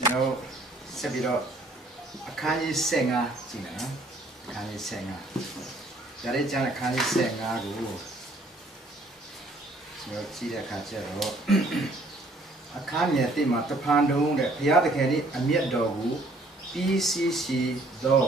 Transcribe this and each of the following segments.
ကျွန်တော်ဆက်ပြီးတော့အခန်းကြီး15ကြည့်မယ်နော်အခန်းကြီး15ဒါလေးကျန်အခန်းကြီး15ကိုကျွန်တော်ကြည့်တဲ့အခါကျတော့အခန်းငယ်တိမှာတဖန်တုံးတဲ့ဘုရားသခင်ဤအမျက်တော်ကိုပြီးစီးစီသော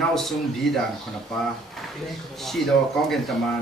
နောက်ဆုံးပြီးတာခုနှစ်ပါးရှိသောကောင်းကင်တမန်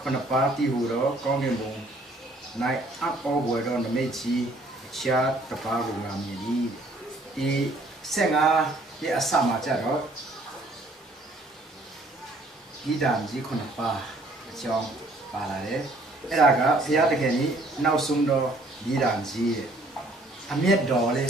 ခုနှစ်ပါးတည်ဟူသောကောင်းကင်ဘုံ၌အပ်ဩဘွယ်သောနမိတ်ကြီးအ ခြားတစ်ပါးကိုငါမြင်၏ဒီ15ရဲ့အစမှာကြတော့ဒီတန်ကြီးခုနှစ်ပါးအကြောင်းပါလာတယ်အဲ့ဒါကဘုရားတခင်ကြီးနောက်ဆုံးတော့ဒီတန်ကြီးရဲ့အမျက်တော်လေ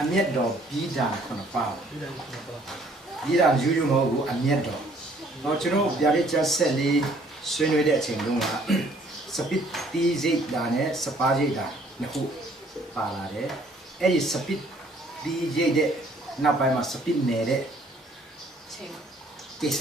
အမျက်တော်ပြီးတာခုနှစ်ပါးဒီတန်ယူယူမဟုတ်ဘူးအမျက်တော်တော့ကျွန်တော်ဗျာဒိတ်ချက်ဆက်လေးဆွေးနွေးတဲ့အချိန်တုန်းကစပစ်တီးစိတ်ဒါနဲ့စပါးစိတ်ဒါနှစ်ခု ပါလာတယ်အဲ့ဒီစပစ်တီးစိတ်တဲ့နောက်ပိုင်းမှာစပစ်နေတဲ့ချိန်ကိစ္စ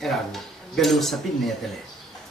အဲ့ဒါကိုဘယ်လိုစပစ်နေတယ်လဲ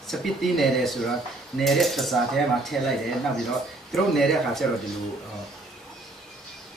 စပစ်တီးနေတယ်ဆိုတော့နေတဲ့ပစာထဲမှာထည့်လိုက်တယ်နောက်ပြီးတော့သူတို့နေတဲ့အခါကျတော့ဒီလိုဟော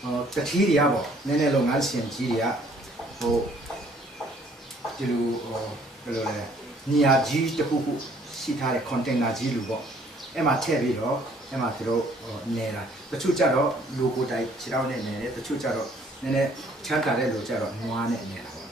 ဟောတတိတွေကပေါ့နည်းနည်းလုပ်ငန်းရှင်ကြီးတွေကဟိုဒီလိုဟောဘယ်လိုလဲနေရာကြီးတစ်ခုခုရှိထားတဲ့ container ကြီးလူပေါ့အဲ့မှာထည့်ပြီးတော့ အဲ့မှာသူတို့ဟိုနေတာတချို့ကြတော့ logo တိုင်းခြေထောက်နဲ့နေတယ်တချို့ကြတော့နည်းနည်းချမ်းသာတဲ့လူကြတော့နွားနဲ့နေတာပေါ့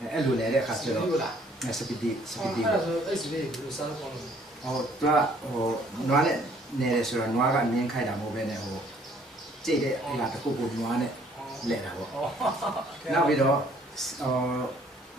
အဲ့အဲ့လိုနေတဲ့အခါကျတော့ဟုတ်လားအဲ့စပစ်တီစပစ်တီအဲ့ဒါဆိုအဲ့ဒီလေးဘယ်လိုစားလို့ကောင်းလို့ဟိုသူကဟိုနွားနဲ့နေတယ်ဆိုတော့နွားကမြင်းခိုက်တာမဟုတ်ဘဲနဲ့ဟိုကြိတ်တဲ့အရာတစ်ခုကိုနွားနဲ့လဲတာပေါ့ဩနောက်ပြီးတော့ဟို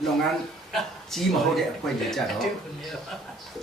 လုပ်ငန်းကြီးမဟုတ်တဲ့အဖွဲ့ကြီးကြတော့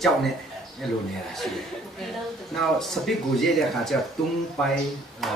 ကြောက်နဲ့ အဲ့လိုနေတာရှိတယ်။နောက်စပစ်ကိုရေးတဲ့အခါကျတော့၃ပိုင်း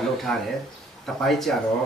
လောက်ထားတယ်။တစ်ပိုင်းကျတော့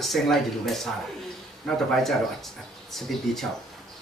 အစင်လိုက်ဒီလိုပဲစားတယ်။နောက်တစ်ပိုင်းကျတော့စပစ်တီ6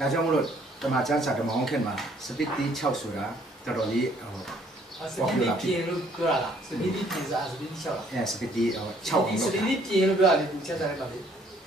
ဒါကြောင့်မလို့တမချန်းစာတမောင်းခင်မှာစပစ်တီ6ဆိုတာတော်တော်လေးဟိုစပီဒီပြင်လို့ပြောရလားစပီဒီပြင်စားစပီဒီ6လားအဲစပစ်တီဟို6အောင်စလုပ်ပီတာဒီပြင်လို့ပြောရလေသူချက်စားလိုက်ပါလေ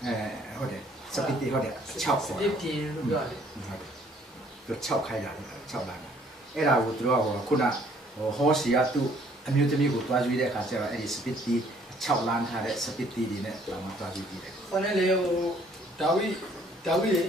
အဲဟုတ်တယ်စပစ်တီဟုတ်တယ်6စခေါ်ပီတာဒီပြင်လို့ပြောရလေဟုတ်တယ်သူ6ခိုင်းတာလေ6လာတာ အဲ့ဒါကိုသူတို့ကဟိုခုနဟောစီကသူ့အမျိုးသမီးကိုတွားကြည့်တဲ့အခါကျတော့အဲ့ဒီ speed တီး6လမ်းထားတဲ့ speed တီးတွေနဲ့တော့တွားကြည့်ပြီးတယ်ခေါင်းနဲ့လေဟိုဒါဝိဒါဝိလေ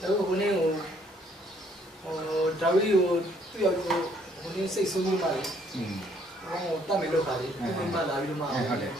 ဒါဝိခေါင်းနဲ့ဟိုဟိုဒါဝိဟိုသူ့ရောက်ဟိုခေါင်းနဲ့စိတ်ဆိုးပြီးမှလေอืมအော်တတ်မယ်လို့ခါလေးဒီမှာလာပြီးတော့မှ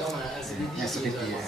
တောင်းလာ speed တီး speed တီးအဲ့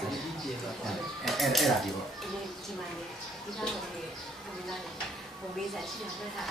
အဲ့ဒါဒီပေါ့ဒီမှာလေဒီကတော့ဟိုမိသားစုဟိုမိသားစုရှိရတဲ့အခါ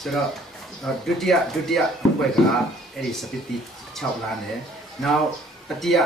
ဆိုတော့ ဒုတိယဒုတိယဘွက်ကအဲ့ဒီစပစ်တီ6လမ်းနဲ့နောက်တတိယ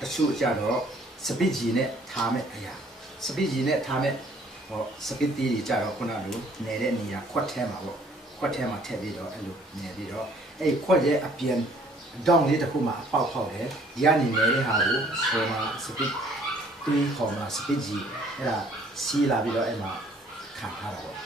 တချို့ကြတော့စပစ်ကြီးနဲ့ထားမဲ့အရာစပစ်ကြီးနဲ့ထားမဲ့ဟောစပစ်တီတွေကြတော့ခုနလိုနေတဲ့နေရာခွက်ထဲမှာပေါ့ခွက်ထဲမှာထည့်ပြီးတော့အဲ့လိုနေပြီးတော့အဲ့ဒီခွက်ရဲ့အပြင်ဒေါင်းလေးတစ်ခုမှာအပေါက်ဖောက်တယ်ဒီကနေနေတဲ့ဟာကိုဟိုမှာစပစ်တီခေါ်မှာစပစ်ကြီးအဲ့ဒါစီးလာပြီးတော့အဲ့မှာခံထားတာပေါ့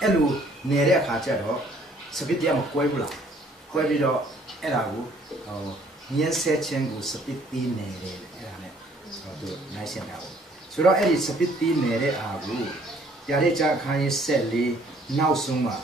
အဲ့လိုနေတဲ့အခါကျတော့ စပစ်တီကမကွဲဘူးလားကွဲပြီးတော့အဲ့ဒါကိုဟိုညင်းဆဲချင်းကိုစပစ်တီနေတယ်အဲ့ဒါနဲ့ဟိုသူနိုင်စင်တာပေါ့ဆိုတော့အဲ့ဒီစပစ်တီနေတဲ့အားကိုပြရတဲ့ချအခန်းကြီးဆက်လေးနောက်ဆုံးမှာ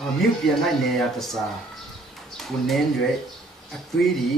အမြုပ်ပြန်နိုင်နေရတစားကိုနင်းရွယ်အသွေးဒီ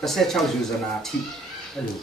16ယူဇနာအထိအဲ့လို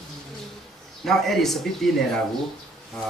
နောက်အဲ့ဒီစပစ်တီနေတာကိုအာ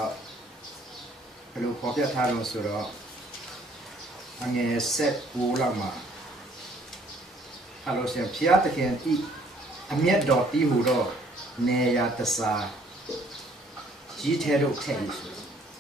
ဘယ်လိုပေါ်ပြထားလို့ဆိုတော့ အငယ်ဆက်ကိုလောက်မှာအဲ့လိုရှင်ဖျားတခင်ဤအမျက်တော်တီးဟူတော့နေရတစားကြီးထဲတို့ထည့်ယူဆို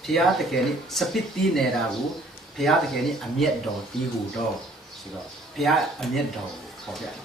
ဖျားတခင်ဤစပစ်တီနေတာကိုဖျားတခင်ဤအမျက်တော်တီးဟူတော့ဆိုတော့ဖျားအမျက်တော်ကိုပေါ်ပြတယ်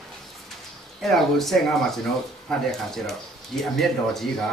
အဲ့ဒါကို15မှာကျွန်တော်ဖတ်တဲ့အခါကျတော့ဒီအမျက်တော်ကြီးကဘာ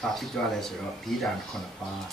ဘာဖြစ်သွားလဲဆိုတော့ဘီဒန်9ပါး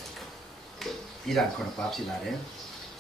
ဘီဒန်9ပါးဖြစ်လာတယ်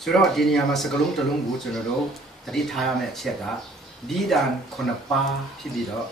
ဆိုတော့ဒီနေရာမှာစကလုံးတစ်လုံးကိုကျွန်တော်တို့တတိထားရမယ့်အချက်ကဘီဒန်9ပါးဖြစ်ပြီးတော့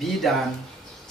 ဘီဒန်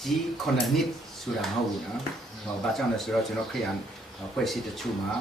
ကြီး9နှစ်ဆိုတာမဟုတ်ဘူးနော်ဟောဘာကြောင့်လဲဆိုတော့ကျွန်တော်ခရစ်ယာန်ဖွဲ့စည်းတချို့မှာ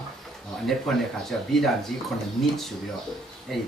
ဟောအနက်ဖွင့်တဲ့အခါကျတော့ဘီဒန်ကြီး9နှစ်ဆိုပြီးတော့အဲ့ဒီ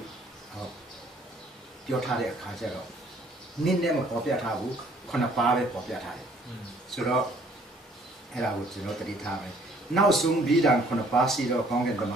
ဟောပြောထားတဲ့အခါကျတော့နစ်နဲ့မပေါ်ပြထားဘူး9ပါးပဲပေါ်ပြထားတယ်ဆိုတော့အဲ့ဒါကိုကျွန်တော်တတိထားမယ်နောက်ဆုံးဘီဒန်9ပါးစီတော့ကောင်းကင်တမ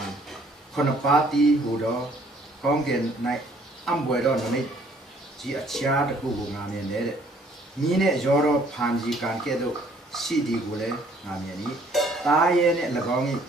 န်9ပါးတီးဟူတော့ကောင်းကင်၌အံဘွယ်တော့နမိတ်ကြီးအချားတစ်ခုကိုငါမြင်တယ်တဲ့မြင်းနဲ့ရောတော့ဖန်ကြီးကံကဲ့သို့ရှိဒီကိုလည်းငါမြင်၏တားရဲနဲ့၎င်း၏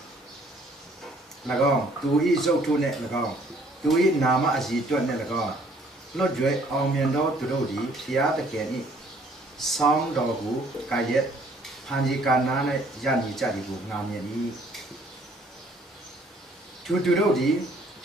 ၎င်းသူ၏ရုပ်ထုနဲ့၎င်းသူ၏နာမအစီတွက်နဲ့၎င်းလွတ်ကြွယ်အောင်မြင်သောသူတို့သည်ဖျားတကယ်၏ဆောင်းတော်ကိုကာရက်ဖန်ကြီးကံနာ၌ရနေကြသည်ကိုငါမြင်၏သူ သူတို့သည်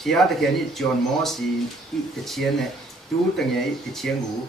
ဖျားတကယ်၏ဂျွန်မောစီ၏တခြင်းနဲ့တူးတငယ်၏တခြင်းကို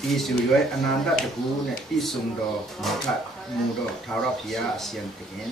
ဒီစုရွယ်အနန္တတကူနဲ့ပြည့်စုံတော်မူထမူတော်သာရဖျားအစံတခင်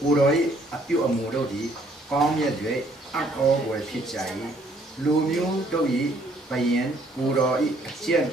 ကိုတော်၏အပြုအမူတို့သည်ကောင်းမြတ်၍အတော်ဝယ်ဖြစ်ကြ၏လူမျိုးတို့၏ဘယင်ကိုတော်၏အကျင့်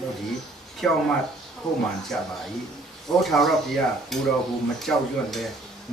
တို့သည်ဖြောင့်မတ်ဖို့မှန်ကြပါ၏ဩသာရဖျားကိုတော်ကိုမကြောက်ရွံ့ပဲ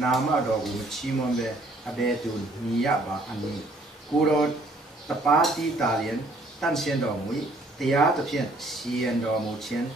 နာမတော်ကိုမချီးမွမ်းပဲ အဘဲသူမြည်ရပါအမည်ကိုတော်တပါးတီတာလျင်တန့်ရှင်းတော်မူ၏တရားသဖြင့်စီရင်တော်မူခြင်း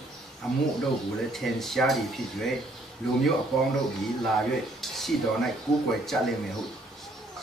အမှုတို့ကိုလည်းထင်ရှားသည်ဖြစ်၍လူမျိုးအပေါင်းတို့သည်လာ၍ရှိတော်၌ကိုးကွယ်ကြလိမ့်မယ်ဟု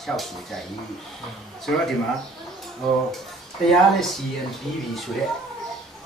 ရှောက်ဆိုကြ၏ဆိုတော့ဒီမှာဟောတရားနဲ့စီရင်ပြီးပြီဆိုတဲ့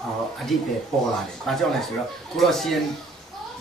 ဟောအဓိပ္ပာယ်ပေါ်လာတယ်။ဘာကြောင့်လဲဆိုတော့ကိုလိုစီရင်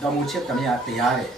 တော်မူချက်တမယတရားတယ်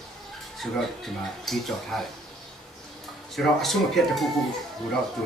ဆိုတော့ဒီမှာကြီးကြော်ထားတယ်။ ဆိုတော့အဆုံးအဖြတ်တစ်ခုခုကိုတော့သူ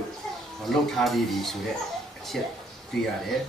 လှုပ်ထားပြီးပြီဆိုတဲ့အချက်တွေ့ရတယ်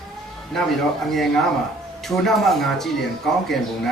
။နောက်ပြီးတော့အငယ်ငါးမှာထိုနောက်မှငါကြည့်ရင်ကောင်းကင်ဘုံ၌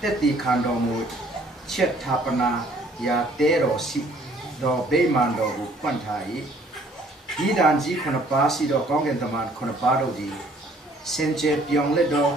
တက်တီခံတော်မူချက်ထာပနာယာတဲတော်ရှိတော်ဗိမာန်တော်ကိုဖွင့်ထား၏ဒီတန်ကြီးခုနှစ်ပါးရှိသောကောင်းကင်တမန်ခုနှစ်ပါးတို့သည်စင်ကြယ်ပြောင်းလဲသော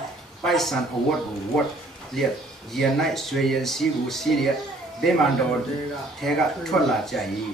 ပိုက်ဆံအဝတ်ကိုဝတ်လျက်ရန်၌ဆွေရင်စီကိုစီးလျက် ဗိမာန်တော်ထဲကထွက်လာကြ၏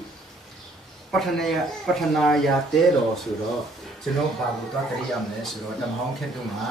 ပထနာယပထနာယာတဲတော်ဆိုတော့ကျွန်တော်ဘာကိုသွားတရိရမလဲဆိုတော့ဓမ္မဟောင်းခက်တုံးမှာ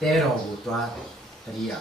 တဲတော်ကိုသွားတရိရ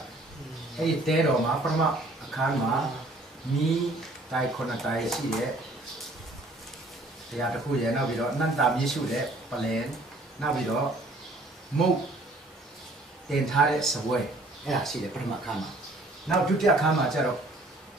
အဲ့ဒီတဲတော်မှာပထမအခန်းမှာမီးတိုင်ခုနှစ်တိုင်ရှိတဲ့တရားတစ်ခုရယ်နောက်ပြီးတော့အနန္တမြေရှုတဲ့ပလန်နောက်ပြီးတော့မုတ်တင်ထားတဲ့စပွဲအဲ့ဒါရှိတယ်ပထမအခန်းမှာ နောက်ဒုတိယအခန်းမှာကျတော့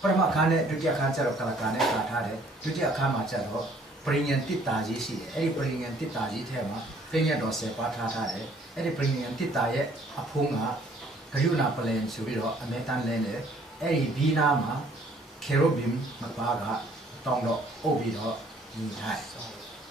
ပထမအခန်းနဲ့ဒုတိယအခန်းကျတော့ကလကာနဲ့ကာထားတယ်ဒုတိယအခန်းမှာကျတော့ပရိညာတိတာကြီးရှိတယ်အဲ့ဒီပရိညာတိတာကြီးထဲမှာပရိညာတော်10ပါးထားထားတယ်အဲ့ဒီပရိညာတိတာရဲ့အဖုံးကဂယုဏပလန်ဆိုပြီးတော့အမေတန်လဲလေအဲ့ဒီဘီနာမှာခေရိုဘင်မပါကတောင်းတော့အုပ်ပြီးတော့ညီထားတယ်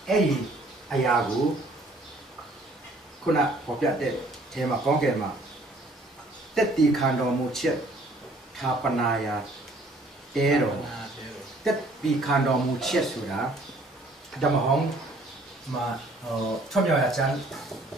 အဲ့ဒီအရာကိုခုနပေါ်ပြတဲ့အဲမှာကောင်းကင်မှာတက်တီခန္တော်မူချက် ထာပနာယာတဲတော်တက်ပြီးခန္တော်မူချက်ဆိုတာဓမ္မဟောင်းမှာဟိုထွတ်မြောက်ရချမ်း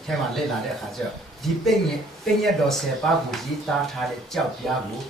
ထဲမှာလက်လာတဲ့အခါကျတော့ဒီပိညက်ပိညက်တော်ဆယ်ပါးကိုရေးသားထားတဲ့ကြောက်ပြားကို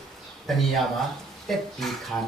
တဏှာမှာတက်ပြီးခန္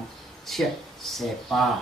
ချက်ဆယ်ပါး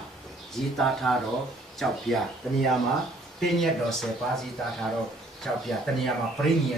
ရေးသားထားတော့ကြောက်ပြားတဏှာမှာပိညက်တော်ဆယ်ပါးရေးသားထားတော့ကြောက်ပြားတဏှာမှာပရိညံ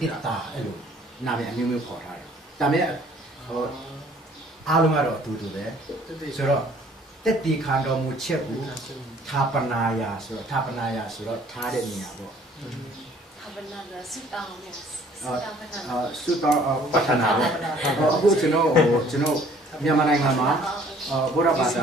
တိတာအဲ့လိုနာမည်အမျိုးမျိုးခေါ်ထားတယ်ဒါပေမဲ့ ဟုတ်အားလုံးကတော့အတူတူပဲဆိုတော့တက်တီခံတော်မူချက်ကိုထာပနာယာဆိုတော့ထာပနာယာဆိုတော့ထားတဲ့နေရာပေါ့ထာပနာယာစစ်တောင်းနေအာစုတောင်းပဋ္ဌာနာပေါ့အခုကျွန်တော်ကျွန်တော်မြန်မာနိုင်ငံမှာဘုရားဘာသာ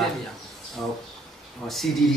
CDD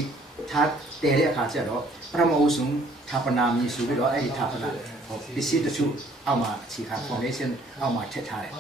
ထားတယ်တဲ့အခါကျတော့ပထမဦးဆုံးထာပနာမြေဆိုပြီးတော့အဲ့ဒီထာပနာဟောပစ္စည်းတချို့အောက်မှာအခြေခံ foundation အောက်မှာထည့်ထားတယ်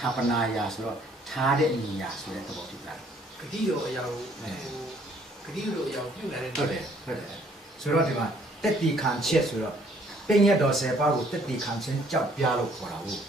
ဌာပနာယာဆိုတော့ထားတဲ့နေရာဆိုတဲ့သဘောဖြစ်တာဂတိရောအရာကိုဂတိရောအရာကိုပြုလာတဲ့ဟုတ်တယ်ဟုတ်တယ်ဆိုတော့ဒီမှာတက်တီခံချက်ဆိုတော့ပင်ရတော်ဆယ်ပါးကိုတက်တီခံခြင်းကြောက်ပြလို့ခေါ်တာဟုတ်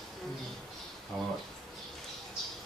ဟော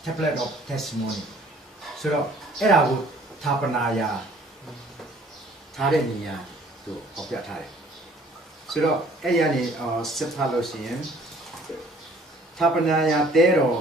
tablet of testimony ဆိုတော့အဲ့ဒါကိုဌာပနာယာထားတဲ့နေရာတို့ဟောပြထားတယ်ဆိုတော့အဲ့ဒီကနေအော်စစ်ဖတ်လို့ရှိရင်ဌာပနာယာတဲတော်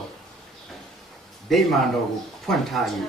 ဗိမာန်တော်ကိုဖွင့်ထားယူ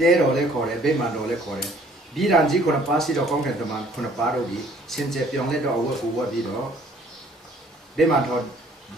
တဲတော်လည်းခေါ်တယ်ဗိမာန်တော်လည်းခေါ်တယ်ဘီရန်ကြီးခုနပါစီတော်ကောင်းကင်တမန်ခုနပါတော်ဒီစင်ကြယ်ပြောင်းလဲတော့အဝတ်ကိုဝတ်ပြီးတော့ဗိမာန်တော်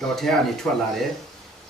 တော်ထဲကနေထွက်လာတယ်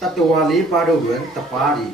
တတဝါလေးပါတော်တွင်တပါးဒီ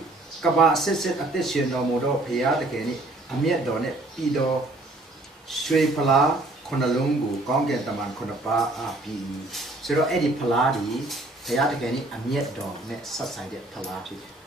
ကဘာအစစ်စစ်အသက်ရှင်တော်မူတော့ဖရာတကယ်นี่အမျက်တော်နဲ့ပြီးတော့ရွှေဖလားခုနလုံးကိုကောင်းကင်တမန်ခုနပါအပြီးဆိုတော့အဲ့ဒီဖလားဒီဖရာတကယ်นี่အမျက်တော်နဲ့ဆက်ဆိုင်တဲ့ဖလားဖြစ်တယ်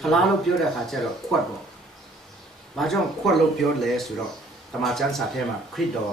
ဖလားလို့ပြောတဲ့အခါကျတော့ခွတ်ပေါ့။ဘာကြောင့်ခွက်လို့ပြောလဲဆိုတော့တမန်ကျမ်းစာထဲမှာခရစ်တော်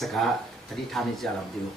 စကားတတိထားနေကြလားမသိဘူး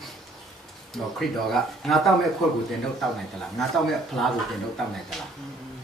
။တော့ခရစ်တော်ကငါတောက်မဲ့ခွက်ကိုတင်တော့တောက်နိုင်သလားငါတောက်မဲ့ဖလားကိုတင်တော့တောက်နိုင်သလား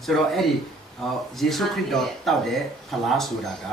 ဆိုတော့အဲ့ဒီအော်ယေရှုခရစ်တော်တောက်တဲ့ဖလားဆိုတာက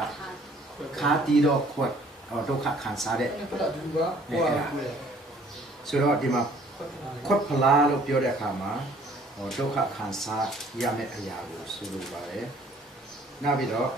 ခါတီးတော့ခွက်အော်ဒုက္ခခံစားတဲ့အဲ့ဒါဒီကဟိုကကိုယ်ဆိုတော့ဒီမှာခွက်ဖလားလို့ပြောတဲ့အခါမှာ ဟောဒုက္ခခံစားရမယ့်အရာကိုဆိုလိုပါတယ်နောက်ပြီးတော့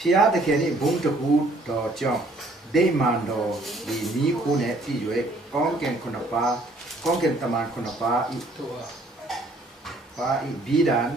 ဖျားတခင်นี่ဘုံတကူတော်ကြောင့်ဒိမန်တော်ဒီမိခုနဲ့ပြည့်ရွယ်ကောင်းကင်ခုနှစ်ပါးကောင်းကင်တမန်ခုနှစ်ပါးဤတို့ကပါဤဘီဒန်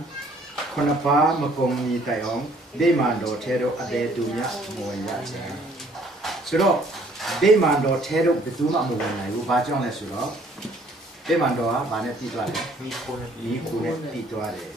ခုနှစ်ပါးမကုံမီတိုင်အောင်ဒိမန်တော်ထဲတော့အတေတူညမဝင်ရချင်ဆိုတော့ဒိမန်တော်ထဲတော့ဘယ်သူမှမဝင်နိုင်ဘူးဘာကြောင့်လဲဆိုတော့ ဒိမန်တော်ကဘာနဲ့တည်သွားလဲမိခိုးနဲ့မိခုနဲ့တည်သွားတယ်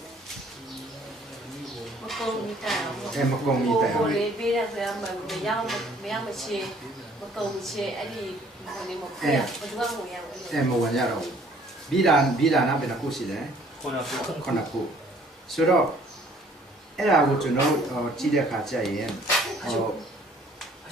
မကုန်မီတိုင်အောင်အဲမကုံမီတိုင်အောင်ကိုလေးပေးတဲ့ဆိုရမမရောက်မရောက်မချေမကုန်မချေအဲ့ဒီဟိုလေးမပြဘယ်သူမှမဝင်ရဘူးအဲမဝင်ရတော့ဘူးဘီဒန်ဘီဒန်ကဘယ်နှခုရှိလဲခုနကခုနှစ်ခုဆိုတော့အဲ့ဒါကိုကျွန်တော်ဟိုကြည့်တဲ့အခါကျရင်ဟို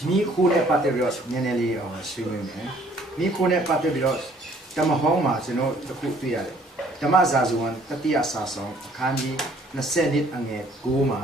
မိခိုးနဲ့ပတ်သက်ပြီးတော့နည်းနည်းလေးဟိုဆွေးနွေးမယ်မိခိုးနဲ့ပတ်သက်ပြီးတော့ ဓမ္မဟောင်းမှာကျွန်တော်တစ်ခုတွေ့ရတယ်ဓမ္မဇာဇဝင်တတိယစာဆောင်အခန်းကြီး20နှစ်အငယ်9မှာ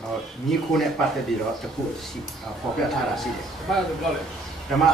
ဟိုမိခိုးနဲ့ပတ်သက်ပြီးတော့တစ်ခုရှိပေါ်ပြထားတာရှိတယ်ဘာလို့ပြောလဲဓမ္မ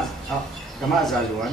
ဓမ္မဇာဇဝင်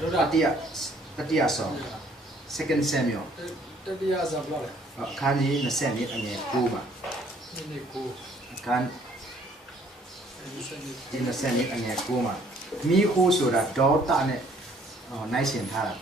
တို့တဒါတိယတတိယဆောင် second samuel တတိယစားပြောလဲအခန်းကြီး20နှစ်အငယ်9မှာဒီနေ့ကိုအခန်းဒီစနေဒီ20နှစ်အငယ်9မှာ မိခိုးဆိုတာဒေါသနဲ့ဟောနိုင်ရှင်ထားတာ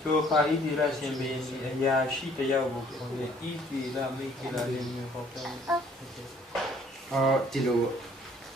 ထိုအခါဤဒီရရှင်ဘင်းဒီအရာရှိတယောက်ကိုခေါ်တဲ့ဤဒီရမိခေလာလေးမျိုးဟောပြောတယ်ဟောဒီလို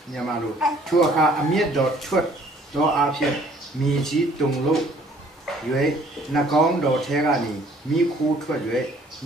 မြန်မာလိုထိုအခါအမျက်တော်ထွက်တော်အားဖြင့်မိကြီးတုံလို့ရွေနှကောင်းတော်ထဲကနေမိခိုးထွက်ရွေ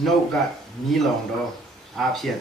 နှုတ်ကမီးလောင်တော်အားဖြင့်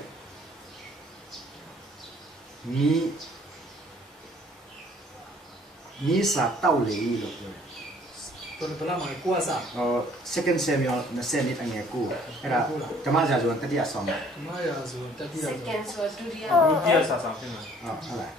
မိ မိစာတောက်လေလို့ပြောတယ်တို့ဘလာမှာကိုအစားဟော second samuel 20နှစ်အငယ်9အဲ့ဒါဓမ္မစာဆိုတတိယဆောင်မှာဒီမှာရာဆိုတတိယ second ဆိုဒုတိယဒုတိယဆာဆောင်ဖြစ်မှာဟုတ်ဟုတ်လား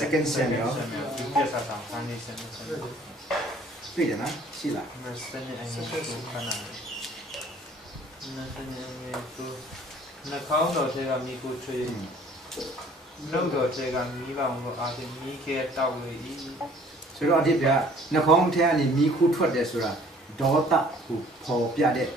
Second Samuel ဒုတိယဆာဆောင်ဆန်းနေစံစံတွေ့တယ်နော်ရှိလားမစတဲ့အနေနဲ့ကိုခဏနာနတ်တဲ့အနေနဲ့ကိုနှကောင်းတော်ထဲကမိကိုချွေလောက်တော်ထဲကမိလောင်လို့အားဖြင့်မိခဲတောက်လေဤ ဆိုတော့အဒီပြနှခေါင်းထဲကနေမိခုထွက်တယ်ဆိုတာဒေါသကိုပေါ်ပြတဲ့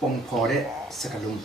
ပုံပေါ်တဲ့စကလုံး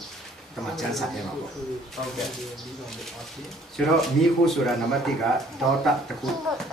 တမန်ကျမ်းစာထဲမှာပေါ့ဟုတ်ကဲ့ဒီတော့အဖြစ်ဆိုတော့မိခုဆိုတာနံပါတ်1ကဒေါသတစ်ခု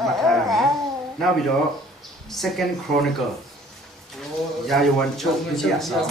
မှတ်ထားရမယ်နောက်ပြီးတော့ second chronicle ရာယဝန်ချုပ်ပြည့်အစား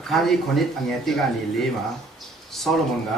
အခန်းကြီး9အငယ်1ကနေ4မှာဆောလမွန်က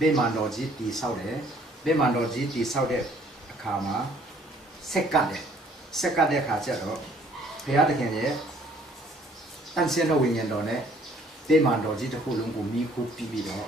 ဗေမာန်တော်ကြီးတည်ဆောက်တယ်ဗေမာန်တော်ကြီးတည်ဆောက်တဲ့အခါမှာ ဆက်ကတ်တယ်ဆက်ကတ်တဲ့အခါကျတော့ဘုရားသခင်ရဲ့တန်ဆင်းတဲ့ဝိညာဉ်တော်နဲ့ဗေမာန်တော်ကြီးတစ်ခုလုံးကိုမိခုပြီးပြီးတော့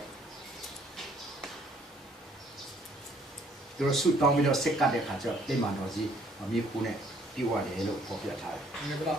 သူတို့ဆုတောင်းပြီးတော့ဆက်ကတ်တဲ့အခါကျတော့ဗေမာန်တော်ကြီးမိခုနဲ့ပြီးသွားတယ်လို့ဖော်ပြထားတယ်ငါကလာ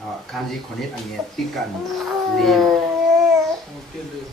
အာခန်းကြီး9အငယ်1ကနေ4ဟိုပြလို့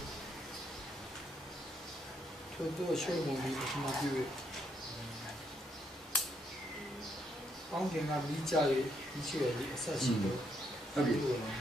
ချို့တော့ရှိုးမပြီးမှပြည့် ပေါင်းကင်ကမိကြရေးဒီချွေလေးအဆက်ရှိတော့ဟုတ်ပြီ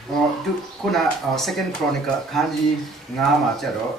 ဟောဒုခုနအာ second chronicle ခန်းကြီး9မှာကျတော့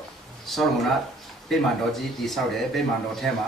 ဆောလမုန်ကပေမန်တော်ကြီးတည်ဆောက်တယ်ပေမန်တော်ထဲမှာ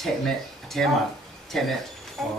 ထက်မဲ့အထဲမှာထက်မဲ့ဟော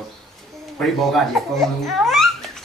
ပရိဘောဂဒီအကုန်လုံး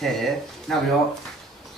ထည့်တယ်နောက်ပြီးတော့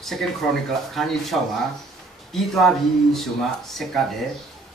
second chronicle ခန်းကြီး6မှာပြီးသွားပြီဆိုမှစက်ကတ်တယ်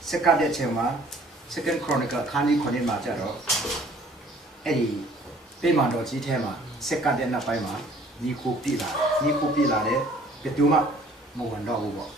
စက်ကတ်တဲ့အချိန်မှာ second chronicle ခန်းကြီး9မှာကျတော့အဲ့ဒီ ပေမန်တော်ကြီးထဲမှာစက်ကတ်တဲ့နောက်ပိုင်းမှာညီကိုပြလာညီကိုပြလာတဲ့ဘယ်သူမှမဝင်တော့ဘူးပေါ့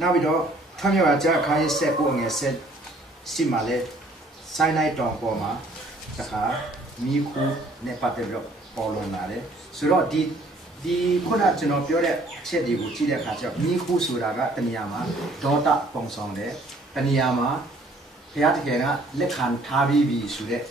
နောက်ပြီးတော့ထွမ်းမြောက်ရာကျခန်းကြီးဆက်ကိုအငယ်ဆက်စီမှာလဲဆိုင်နိုင်တောင်ပေါ်မှာတခါမိခုနဲ့ပတ်သက်ပြီးတော့ပေါ်လွန်လာတယ်ဆိုတော့ဒီဒီခုနကျွန်တော်ပြောတဲ့အချက်တွေကိုကြည့်တဲ့အခါကျတော့မိခုဆိုတာကတဏှာမှာဒေါသပုံဆောင်တယ်တဏှာမှာဘုရားတကယ်ကလက်ခံထားပြီးပြီဆိုတဲ့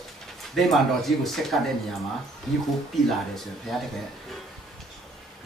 ဒိမန်တော်ကြီးကိုဆက်ကတ်တဲ့နေရာမှာမိခုပြည်လာတယ်ဆိုရင်ဘုရားတကယ်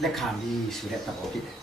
လက်ခံပြီးဆိုတဲ့သဘောဖြစ်တယ်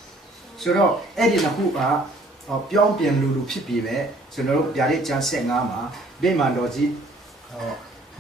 ဆိုတော့အဲ့ဒီနှစ်ခုကဟောပြောင်းပြန်လူလူဖြစ်ပြီးပဲကျွန်တော်တို့ဗျာဒိတ်ကျမ်းဆက်ငါမှာဒိမန်တော်ကြီးဟော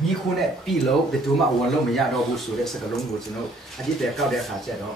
မိခိုးနဲ့ပြီးလို့ဘယ်သူမှဝန်လို့မရတော့ဘူးဆိုတဲ့စကားလုံးကိုကျွန်တော်အတိတ်ပဲကောက်တဲ့အခါကျတော့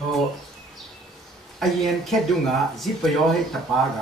ဟိုအရင်ခက်တုန်းကဇစ်ပယောဟိတပါက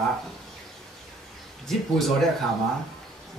ဇစ်ပူဇော်တဲ့အခါမှာ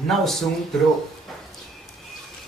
နောက်ဆုံးသူတို့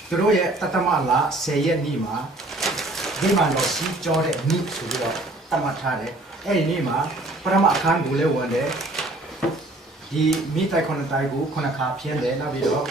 သူတို့ရဲ့တတမလာ10ရက်နေ့မှာဒီမှာတော့စီကြောတဲ့နေ့ဆိုပြီးတော့တတ်မှတ်ထားတယ်အဲ့ဒီနေ့မှာပရမအခန်းကိုလည်းဝင်တယ်ဒီမိတိုင်ခုနှစ်တိုင်ကိုခုနှစ်ခါဖြင်းတယ်နောက်ပြီးတော့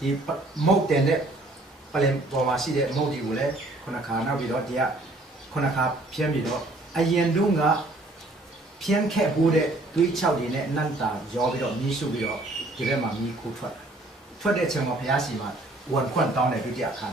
ဒီပမုတ်တယ်နဲ့ပလင်ပေါ်မှာရှိတဲ့မုတ်ဒီကိုလည်းခုနှစ်ခါနောက်ပြီးတော့ဒီကခုနှစ်ခါဖြင်းပြီးတော့အရင်တုန်းက ဖြင်းခဲ့ဖို့တဲ့တွေးချောက်တွေနဲ့နန့်တာရောပြီးတော့မြည်ရှုပြီးတော့ဒီထဲမှာမြည်ခိုးထွက်ထွက်တဲ့အချိန်မှာဘုရားရှိခိုးဝန်ခွန့်တောင်းတယ်ဒုတိယအခါ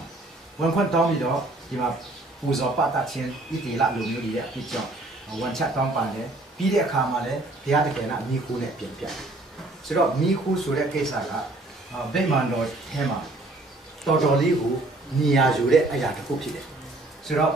ဝန်ခွန့်တောင်းပြီးတော့ဒီမှာပူဇော်ပတ်တာချင်းဣတိလလူမျိုးတွေရဲ့အဖြစ်ကြောင့်ဝန်ချက်တောင်းပါတယ်ပြီးတဲ့အခါမှာလည်းဘုရားတကယ်ကမြည်ခိုးနဲ့ပြင်ပြတယ်ဆိုတော့မြည်ခိုးဆိုတဲ့ကိစ္စကဗိမာန်တော်ထဲမှာတော်တော်လေးကိုနေရာယူတဲ့အရာတစ်ခုဖြစ်တယ်ဆိုတော့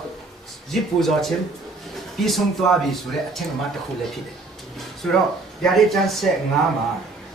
ရစ်ပူဇော်ခြင်း ပြီးဆုံးသွားပြီဆိုတဲ့အထက်မှာတစ်ခုလည်းဖြစ်တယ်ဆိုတော့ဗျာဒိတ်ချမ်းဆက်ငါးမှာ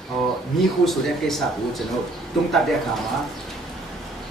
ဟောမြည်ခိုးဆိုတဲ့ကိစ္စကိုကျွန်တော်တုံးတက်တဲ့အခါမှာ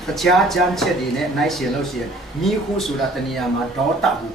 တရားကြမ်းချက်တွေနဲ့နိုင်ရှင်လို့ရှိရင်မိခုဆိုတာတဏှာမှာဒေါတဟု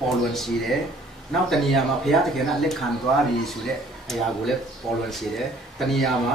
ပေါ်လွင်စီတယ်။နောက်တဏှာမှာဘုရားတကယ်ကလက်ခံသွားပြီဆိုတဲ့အရာကိုလည်းပေါ်လွင်စီတယ်။တဏှာမှာ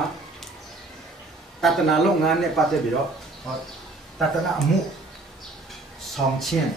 တတနာလုံးငါးနဲ့ပတ်သက်ပြီးတော့ဟောတတနာအမှုဆောင်ချင်း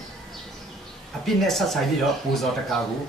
အပြစ်နဲ့ဆက်ဆိုင်ပြီးတော့ပူဇော်တကာကို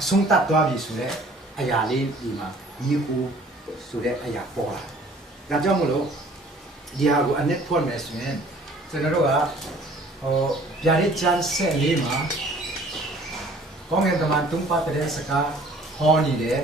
အဆုံးတတ်သွားပြီဆိုတဲ့အရာလေးဒီမှာမိခုဆိုတဲ့အရာပေါ်လာ။ဒါကြောင့်မလို့ဒီဟာကိုအနစ်ဖွင့်မယ်ဆိုရင်ကျွန်တော်တို့ကဟိုဗျာဒိတ်ချန်ဆက်လေးမှာကောင်းကင်တမန်တုံးပတ်တဲ့စကားဟောနေတယ်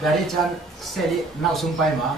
ဗျာဒိတ်ချန်ဆက်လေးနောက်ဆုံးပိုင်းမှာ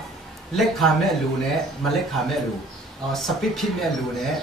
လက်ခံမဲ့လူနဲ့မလက်ခံမဲ့လူအော်စပစ်ဖြစ်မဲ့လူနဲ့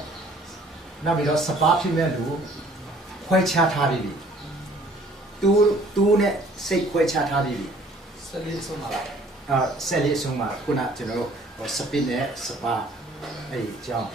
နောက်ပြီးတော့စပါးဖြစ်မဲ့လူ ခွဲခြားထားပြီးပြီတူတူနဲ့စိတ်ခွဲခြားထားပြီးပြီဆက်လေးဆုံးပါလားအာဆက်လေးအဆုံးမှာခုနကျွန်တော်တို့ဟိုစပစ်နဲ့စပါအဲ့ဒီအကြောင်း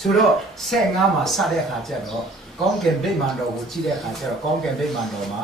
ဆိုတော့ဆက်ငါးမှာစတဲ့အခါကျတော့ကောင်းကင်ဗိမာန်တော်ကိုကြည့်တဲ့အခါကျတော့ကောင်းကင်ဗိမာန်တော်မှာ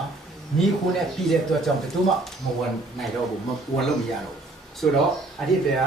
မိခိုးနဲ့ပြီးတဲ့အတွက်ကြောင့်ဘယ်သူမှမဝင်နိုင်တော့ဘူးမဝင်လို့မရတော့ဘူးဆိုတော့အဒီပေက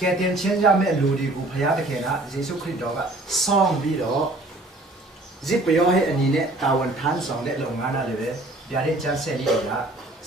ကဲတင်ချင်းကြမဲ့လူတွေကိုဘုရားသခင်ကယေရှုခရစ်တော်ကဆောင်းပြီးတော့ ဇစ်ပယောဟဲ့အနေနဲ့တာဝန်ထမ်းဆောင်တဲ့လုပ်ငန်းသားတွေပဲဗျာဒိတ်ချမ်းဆက်လေးတွေက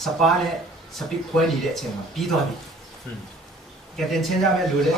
စပါးနဲ့စပစ်ခွဲနေတဲ့အချိန်မှာပြီးသွားပြီကက်တင်ချင်းကြမဲ့လူလေ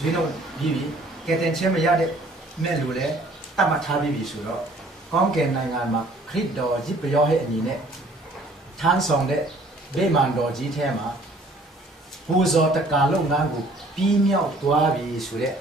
ဒီတော့ပြီးပြီကက်တင်ချင်းမရတဲ့မဲ့လူလေတတ်မှတ်ထားပြီးပြီဆိုတော့ကောင်းကင်နိုင်ငံမှာခရစ်တော်ကြီးပြောဟဲ့အနေနဲ့ထမ်းဆောင်တဲ့ဗိမာန်တော်ကြီးထဲမှာပူဇော်တကာလုပ်ငန်းကိုပြီးမြောက်သွားပြီဆိုတဲ့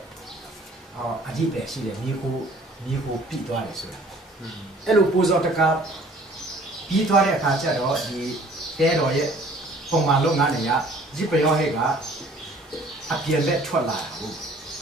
အော်အကြည့်ပဲရှိတယ်မြေကို မြေကိုပြီးသွားတယ်ဆိုတာအဲ့လိုပူဇော်တကာပြီးသွားတဲ့အခါကျတော့ဒီတဲတော်ရဲ့ပုံမှန်လုပ်ငန်းတွေကဂျစ်ပယောဟဲ့ကအပြည့်လက်ထွက်လာတာဟုတ်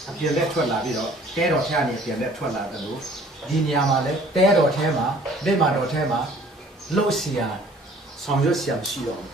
အပြည့်လက်ထွက်လာပြီးတော့တဲတော်ထဲကနေအပြည့်လက်ထွက်လာတယ်လို့ဒီနေရာမှာလဲတဲတော်ထဲမှာဗိမာန်တော်ထဲမှာလှုပ်ရှားဆောင်ရွက်ဆရာမရှိတော့ဘူး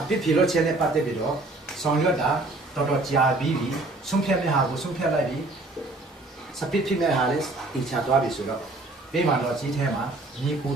အပြစ်ဖြေလို့ခြင်းနဲ့ပတ်သက်ပြီးတော့ဆောင်ရွက်တာတော်တော်ကြာပြီးပြီဆုံးဖြတ်မဲ့ဟာကိုဆုံးဖြတ်လိုက်ပြီ စပစ်ဖြစ်မဲ့ဟာလေးအချသွားပြီဆိုတော့ပေးမှတော့ကြီးထဲမှာမြေကို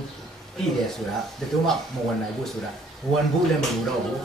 ပြည်တယ်ဆိုတာဘယ်သူမှမဝင်နိုင်ဘူးဆိုတာဝန်ဘူးလည်းမလို့တော့ဘူး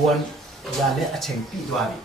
ဝန်ရလည်းအချိန်ပြီးသွားပြီ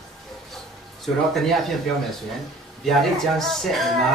ဆိုတော့တနည်းအားဖြင့်ပြောမယ်ဆိုရင်ဗျာဒိတ်ကျန်းဆက်နာ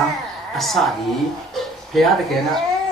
အစကြီးဖရာတကယ်က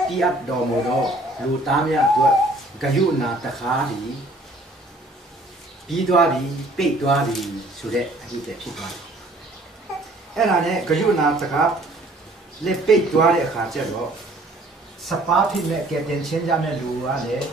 တီးအပ်တော်မူတော့လူသားများအတွက်ဂယုနာတခါဒီပြီးသွားပြီပိတ်သွားပြီဆိုတဲ့အကြည့်ပဲဖြစ်သွားတယ် အဲ့ဒါနဲ့ဂယုနာစကားလက်ပိတ်သွားတဲ့အခါကျတော့စပါးဖြစ်မဲ့ကဲတင်ချင်းကြမဲ့လူကလည်း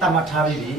တတ်မှတ်ထားပြီးပြီ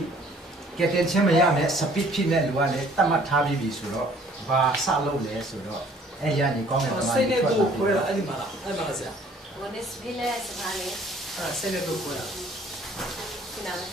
ကဲတင်ချင်းမရမဲ့စပစ်ဖြစ်မဲ့လူကလည်းတတ်မှတ်ထားပြီးပြီဆိုတော့ဘာစလုပ်လဲဆိုတော့အဲ့ရနေကောင်းတဲ့တမန်စိတ်တွေနဲ့ထွက်ကိုလာခွဲပြီတာအဲ့ဒီမှာလားအဲ့မှာလားဆရာဝန်နစ်ဘီနဲ့စပါးလေးအဲ့စိတ်နဲ့ကိုခွဲတာဒီနာမည်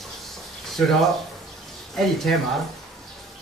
ဆိုတော့အဲ့ဒီထဲမှာ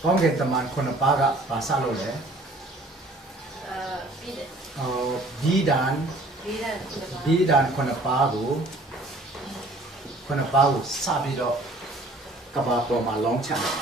ကောင်းကင်တမန်ခုနှစ်ပါးကဘာစလုပ်လဲအာပြီးတယ်ဟို ဒီဒန်ဒီတဲ့ဒီမှာဒီဒန်ခုနှစ်ပါးကိုခုနှစ်ပါးကိုစပြီးတော့ကဘာပေါ်မှာလောင်းချတယ်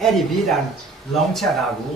အဲ့ဒီဒီဒန်လောင်းချတာကို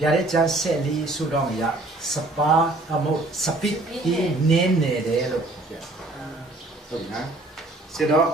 ဗျာဒိတ်ချန်ဆက်လီဆူတော့မရစပါအမို့စပစ်ဒီနင်းနေတယ်လို့ပြောဟုတ်နော်ဆိုတော့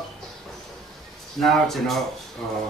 နောက်ကျွန်တော်ဟော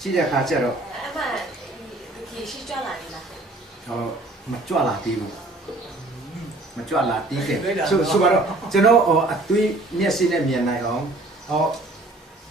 ကြရှိတဲ့အခါကျတော့အဲ့မှဒီခေရှိကြလာနေ လားဟောမကြွလာသေးဘူးမကြွလာသေးတယ်ဆိုဆိုတော့ကျွန်တော်ဟောအသွေးမျက်စိနဲ့မြင်နိုင်အောင်ဟော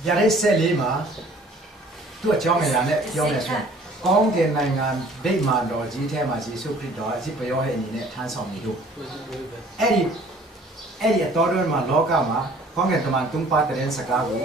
ရတဲ့ဆက်လေးမှာသူ့အကြောင်းအရာနဲ့ပြောမယ်ဆိုရင်ကောင်းကင်နိုင်ငံဗိမာန်တော်ကြီးထဲမှာယေရှုခရစ်တော်အဖြစ်ပြောတဲ့အနေနဲ့ထမ်းဆောင်နေတို့အဲ့ဒီအဲ့ဒီအတော်တော်မှာလောကမှာကောင်းကင်တမန်သုံးပါတဲ့စကားကို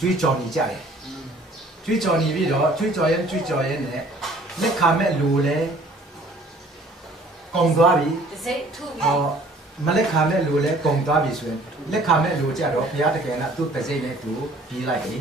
ကြွေးကြော်နေကြတယ်ကြွေးကြော်နေပြီးတော့ကြွေးကြော်ရင်ကြွေးကြော်ရင်နဲ့လက်ခံမဲ့လူလဲ ကုန်သွားပြီဒစိတ်ထုပြီးဟောမလက်ခံမဲ့လူလဲကုန်သွားပြီဆိုရင်လက်ခံမဲ့လူကြတော့ဘုရားတကယ်ကသူ့တစိမ့်နဲ့သူပြီးလိုက်ပြီ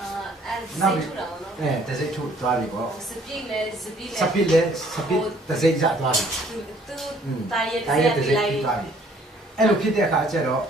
အာအဲ့ဒစိတ်ထုတော့နော်အဲတစိမ့်ထုတ်သွားပြီပေါ့စပိလေစပိလေစပစ်လဲစပစ်တစိမ့်ရသွားပြီသူသူอืมတာရဲ့တာရဲ့တစိမ့်ပြီးသွားပြီအဲ့လိုဖြစ်တဲ့အခါကျတော့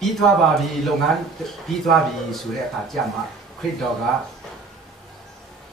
ပြီးသွားပါပြီလုပ်ငန်းပြီးသွားပြီဆိုတဲ့အခါကျမှခရစ်တော်က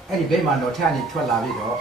အဲ့ဒီဗိမာန်တော်ထက်ကနေထွက်လာပြီးတော့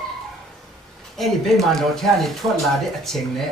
အဲ့ဒီဗိမာန်တော်ထက်ကနေထွက်လာတဲ့အချိန်နဲ့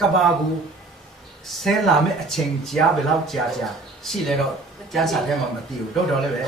ကဘာကူဆဲလာမဲ့အချိန်ကြာဘယ်လောက်ကြာကြာရှိလဲတော့ကျမ်းစာထဲမှာမသိဘူးတော့တော့လည်းပဲ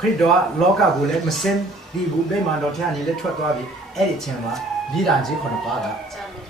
ခရစ်တော်ကလောကကိုလည်းမစင်ဒီဘူးဗိမာန်တော်ထက်ကနေလည်းထွက်သွားပြီအဲ့ဒီအချိန်မှာမိဒာကြီးခုနှစ်ပါးကကြာမယ်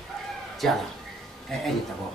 ကြာလာအဲအဲ့ဒီတဘော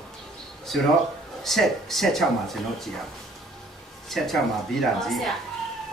ဆိုတော့ဆက်ဆက်ချောက်မှာကျွန်တော်ကြည့်ရအောင်ဆက်ချောက်မှာပြီးတာဟောကြီးဆရာ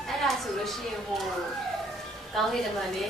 အဲ့ဒါဆိုလို့ရှိရင်ဟိုကောင်းကင်တမန်လေး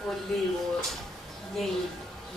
ဟိုလေကို ငိမ့်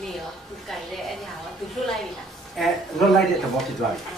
နေရောသူကြိုင်လဲအဲ့ဒီဟာကသူလွတ်လိုက်ပြီလားအဲလွတ်လိုက်တဲ့သဘောဖြစ်သွားပြီအာ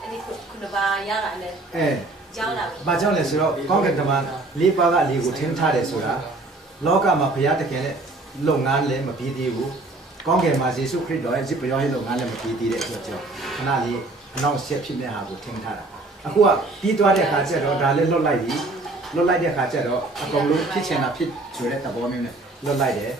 အဲ့ဒီခုနပါရတာနဲ့အဲကြောင်းလာပြီဘာကြောင့်လဲဆိုတော့ကောင်းကင်တမန်လေးပါးကလေးကိုထင်းထားတယ်ဆိုတာလောကမှာဘုရားတခင်နဲ့လုပ်ငန်းလည်းမပြီးသေးဘူးကောင်းကင်မှာယေရှုခရစ်တော်ရဲ့ဇစ်ပရောဟိတ်လုပ်ငန်းလည်းမပြီးသေးတဲ့အတွက်ကြောင့်ခဏလေးအနောက်ဆက်ဖြစ်တဲ့ဟာကိုထင်းထားတာအခုကပြီးသွားတဲ့အခါကျတော့ဒါလည်းလွတ်လိုက်ပြီလွတ်လိုက်တဲ့အခါကျတော့အကုန်လုံးဖြစ်ချင်တာဖြစ်ဆိုတဲ့သဘောမျိုးနဲ့လွတ်လိုက်တယ်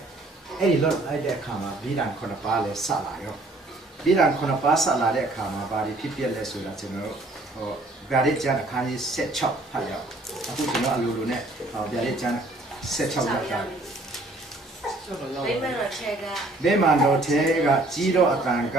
အဲ့ဒီလွတ်လိုက်တဲ့အခါမှာဘိဒံခုနှစ်ပါးလည်းစလာရောပြည်တော်ခုနပါဆက်လာတဲ့အခါမှာဘာတွေဖြစ်ပြလဲဆိုတာကျွန်တော်တို့ဟိုဗျာဒိတ်ကျန်အခန်းကြီး16ဖတ်ရအောင်အခုကျွန်တော်အလိုလိုနဲ့ဟောဗျာဒိတ်ကျန်16ရောက်တာကျောက်တော့ရောက်ဘိမန်တော့ချက်ကဘဲမန်တော်ထဲကကြီးတော့အတန်က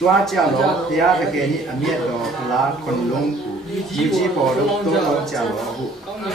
တွားကြတော့ဘုရားတကယ်ကြီးအမျက်တော်ဖလားခွန်လုံးကိုကြီးကြီးပေါ်တော့သုံးလုံးကြတော့အခု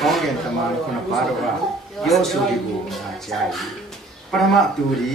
ကောင်းကင်တမန်ခုနပါတော့ကရောဆိုဒီကိုငါကြား ပြီပရမတူဒီ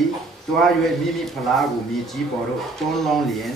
တွားရွယ်မိမိဖလားကိုမြေကြီးပေါ်တော့တွန်းလောင်းလျင်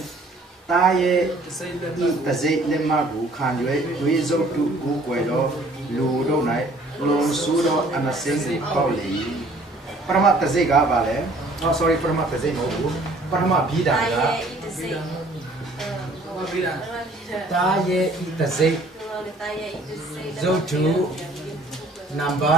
တာရဲ့တစိမ့်လက်ဤတစိတ်လက်မကိုခံရွယ်ဝေဇုတ်တုကိုကွယ်တော့လူတို့၌လွန်ဆူတော့အနစင်းကိုပေါက်လေပရမတစိတ်ကပါလေ oh sorry ပရမတစိတ်မဟုတ်ဘူးပရမဘီဒါတာကရဲ့ဤတစိတ်ဘာပြီးတာတာရဲ့ဤတစိတ်တာရဲ့ဤတစိတ် number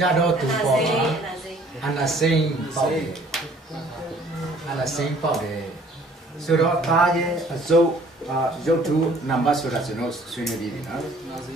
ရတော့သူပေါ်မှာနာစိတ် အနစင်းပေါက်တယ်အနစင်းပေါက်တယ်ဆိုတော့တာရဲ့အစုပ်အာရုပ်ထုနံပါတ်ဆိုတာကျွန်တော်ဆွေးနွေးပြီးပြီနော်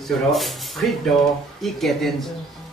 ဆိုတော့ခရစ်တော်ဤကတဲ့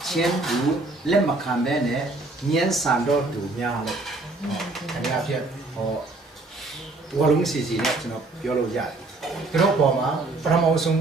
ချင်းဘူးလက်မခံတဲ့နဲ့ညံစံတော့သူများလို့ခင်ဗျာဖြစ်ဟောဝလုံးစီစီနဲ့ကျွန်တော်ပြောလို့ရတယ်သူတို့ပေါ်မှာပထမဆုံး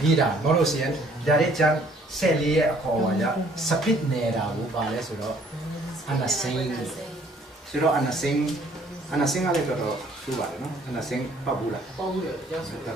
ဒီတာမလို့စီရင်ဒါရဲချန်ဆယ်လေးရဲ့အခေါ်ပါရစပစ်နေတာဘူးပါလဲဆိုတော့အနာစင်းဆိုတော့အနာစင်းအနာစင်းကလည်းတော့ထူပါတယ်နော်အနာစင်းပတ်ဘူးလားပေါ့ဘူးလေရဆိုတော်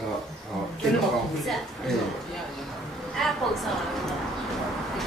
တော်ဟောတင်တော့ကောင်းဆက်အဲအဲ့ပုံဆောင်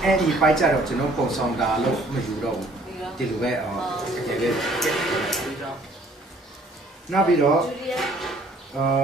အဲ့ဒီပိုက်ကြတော့ကျွန်တော်ပုံဆောင်တာလို့မယူတော့ဘူးပြီးတော့ဒီလိုပဲအော်တကယ်ပဲဒီကြောင့်နောက်ပြီးတော့ဂျူလီယာအာ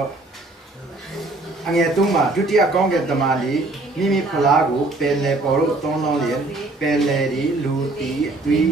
အငယ်သုံးမှာဒုတိယကောင်းကင်တမန်လေးမိမိဖလားကိုပယ်လေပေါ်လို့သုံးလုံးလျင်ပယ်လေဒီလူတီအသွေး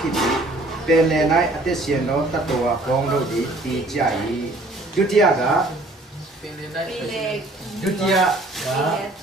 ဖြစ်ပြီးပယ်လေ၌အသက်ရှင်သောတတ္တဝါပေါင်းတို့သည်တည်ကြ၏ဒုတိယကပင်နေလိုက်ပြီးလေဒုတိယက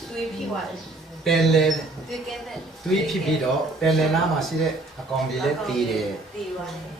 သွေးပြီးသွားတယ်ပယ်လေသွေးကဲတဲ့သွေးဖြစ်ပြီးတော့ပယ်လေနားမှာရှိတဲ့အကောင်တွေလည်းတည်တယ်တည်သွားတယ်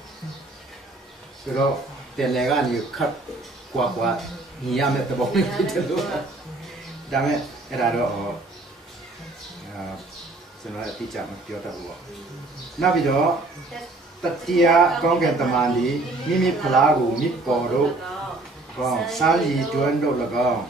ဆိုတော့တယ်လေကနေခတ်ကွာကွာ ညီရမယ့်သဘောဖြစ်တယ်လို့ဒါမဲ့အဲ့ဒါတော့အာကျွန်တော်အတိအကျမပြောတတ်ဘူးပေါ့နောက်ပြီးတော့တတိယကောင်းကင်တမန်ဒီမိမိဖလားကိုမိပေါ်တို့ကောင်းစားရည်တွန်းတို့၎င်း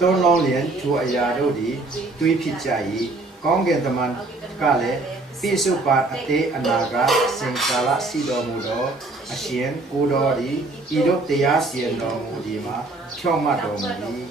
သုံးလုံးလျင်ထိုအရာတို့သည်တွေးဖြစ်ကြ၏ကောင်းကင်တမန်ကလည်းစ ပိစုပါအတေအနာကစင်ကာလစီတော်မူသောအရှင်ကိုတော်သည်ဤတို့တရားစီရင်တော်မူဒီမှာဖြောင့်မတ်တော်မူသည်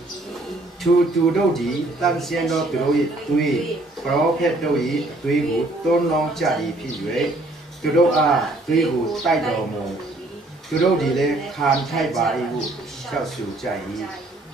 သူသူတို့သည်တန်စင်တော်သူတို့၏သူ၏ပရောဖက်တို့၏အသွေးကိုတွန်းလောင်းကြသည်ဖြစ်၍သူတို့အားသွေးကိုတိုက်တော်မူသူတို့သည်လည်းခံထိုက်ပါ၏ဟုလျှောက်ဆိုကြ၏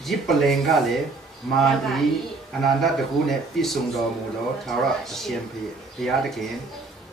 ရစ်ပလင်ကလည်းမာဒီ အနန္တတကူနှင့်ပြည့်စုံတော်မူသောသာရအရှင်ဖေတရားသခင်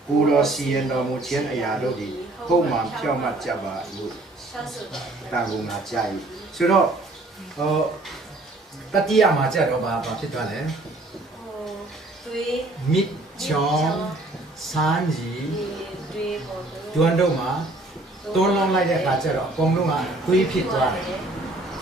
ကိုတော်စီရင်တော်မူခြင်းအရာတို့သည်ပုံမှန်ဖြောင့်မတ်ကြပါဟုရှောက်ဆိုတော့တန်ကုန်မှာကြာ၏ဆိုတော့ဟောတတိယမှာကြတော့ဘာဘာဖြစ်သွားလဲဟိုတွေးမြစ်ချောင်းစမ်းကြီးတွေးပေါ်ဒွန်းတို့မှာတွန်းလောင်းလိုက်တဲ့အခါကျတော့အကုန်လုံးကတွေးဖြစ်သွားတယ်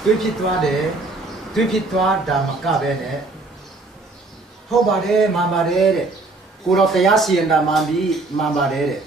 တွေးဖြစ်သွားတယ်တွေးဖြစ်သွားတာမကပဲနဲ့ ဟုတ်ပါတယ်မှန်ပါတယ်တဲ့ကိုတော့တရားစီရင်တာမှန်ပြီမှန်ပါတယ်တဲ့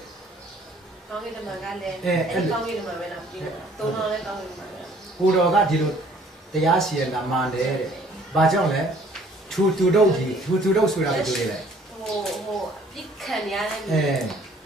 ကောင်းကင်တမန်ကလည်းအဲ့ကောင်းကင်တမန်ပဲလားပြီးတော့သုံးတော်လည်းကောင်းကင်တမန်ပဲကိုတော်ကဒီလိုတရားစီရင်တာမှန်တယ်တဲ့ဘာကြောင့်လဲထူတူတော့ဒီထူတူတော့ဆိုတာကိုတွေ့လေဟိုဟိုပြစ်ခံရတဲ့အဲ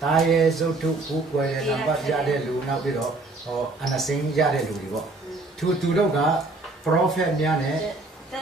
တာရဲ့ဇုတ်ထုဘူကွယ်တဲ့နံပါတ်ရတဲ့လူနောက်ပြီးတော့ဟောအနစင်းရတဲ့လူတွေပေါ့သူသူတို့က prophet များနဲ့ တ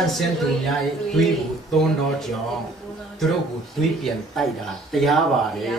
န်ဆင်းသူများရဲ့တွေးကိုသွန်းတော်ကြောင့်သူတို့ကိုတွေးပြန်တိုက်တာတရားပါတယ်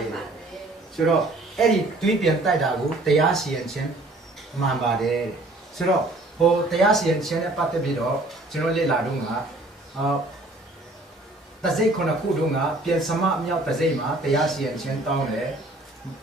ဆိုတော့အဲ့ဒီတွေးပြန်တိုက်တာကိုတရားစီရင်ခြင်းမှန်ပါတယ်ဆိုတော့ဟိုတရားစီရင်ခြင်းနဲ့ပတ်သက်ပြီးတော့ကျွန်တော်လေ့လာတော့ကအာတစိတ်ခုနှစ်ခုတုန်းကပြန်စမအမြောက်တစိတ်မှာတရားစီရင်ခြင်းတောင်းတယ်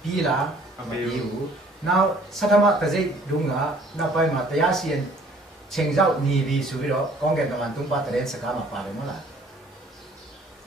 ပြီးလားမပြီးဘူးနောက်သတ္တမတစိတ်တုန်းကနောက်ပိုင်းမှာတရားစီရင် ချိန်ရောက်နေပြီဆိုပြီးတော့ကောင်းကင်တမန်သုံးပါးတဲ့စကားမှာပါတယ်မဟုတ်လား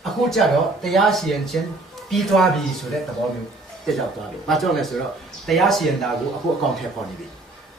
အခုကြတော့တရားစီရင်ခြင်းပြီးသွားပြီဆိုတဲ့သဘောမျိုးတက်ရောက်သွားပြီ။ဘာကြောင့်လဲဆိုတော့တရားစီရင်တာကိုအခုအကောင့်ထည့်ပေါ်နေပြီ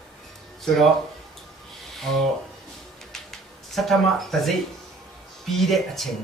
။ဆိုတော့ဟောသတ္တမတစိတ်ပြီးတဲ့အချိန်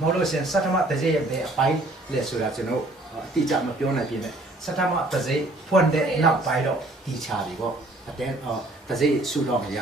မဟုတ်လို့ရှရင်စတ္တမတစိရဲ့ဘယ်အပိုင်းလဲဆိုတာကျွန်တော်အတိအကျမပြောနိုင်ပြည့်နဲ့စတ္တမတစိဖွင့်တဲ့နောက်ပိုင်းတော့ဒီချာပြီပေါ့ အတဲအော်တစိဆူတော့မရ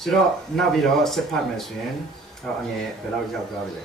ဆိုတော့နောက်ပြီးတော့စစ်ဖတ်မယ်ဆိုရင်ဟောအငယ်ဘယ်လောက်ရောက်သွားပြီလဲ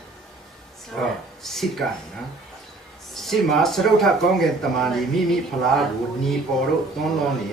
ဟောစစ်ကနော်စစ်မှာစရုထကောင်းကင်တမန်ဒီမိမိဖလားကိုညီပေါ်တို့သွန်းလုံးနေ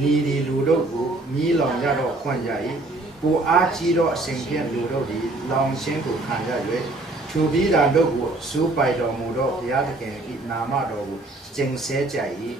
ညီဒီလူတို့ကိုမြည်လောင်ရတော့ခွင့်ကြ၏ကိုအားကြီးတော့အစဉ်ဖြင့်လူတို့ဒီလောင်ချင်းကိုခံရ၍ထူပြီးတာတို့ကိုစူးပိုက်တော်မူတော့ဘုရားသခင်ဤနာမတော်ကိုကျင့်ဆဲကြ၏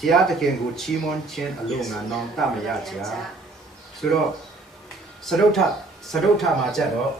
ဘုရားသခင်ကိုချီးမွမ်းခြင်းအလို့ငါနောင်တမရကြဆိုတော့စရုထစရုထမှာကြတော့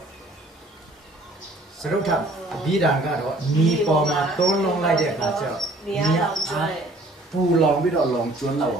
စရုထအဘိဓာန်ကတော့ညီပေါ်မှာသွန်းလုံးလိုက်တဲ့အခါကျတော့နေရာတော့ကျွမ်းတယ်ပူလောင်ပြီးတော့လောင်ကျွမ်းတော့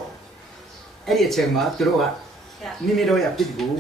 အဲ့ဒီအချိန်မှာသူတို့ကမိမိတို့ရဲ့ပြစ်ကို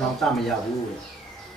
နောင်တမရဘူးတဲ့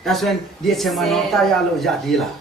ဒါဆိုရင်ဒီအချိန်မှာနောင်တရလို့ရသေးလား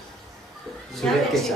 ဆိုတဲ့ကိစ္စ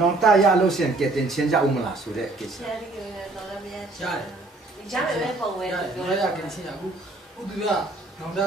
နောင်တရလို့ရှင်ကဲတင်ချင်းကြဦးမလားဆိုတဲ့ကိစ္စဆရာကြီးကတော့လည်းမရရတယ်ရတယ်ပဲပုံဝဲရပြောရရရတာကန်စီအခုဥဒူရနောင်တ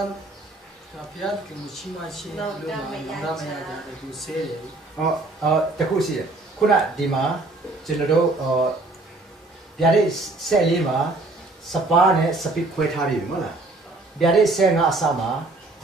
ဖျားကမရှိမရှိလို့နောင်တမရတဲ့သူဆဲတယ်ဟောအော်တခုရှိတယ်ခုနဒီမှာကျွန်တော်တို့ဟောဗျာဒိဆက်လေးမှာစပါးနဲ့စပစ်ခွဲထားပြီမဟုတ်လားဗျာဒိဆက်ငါအစမှာ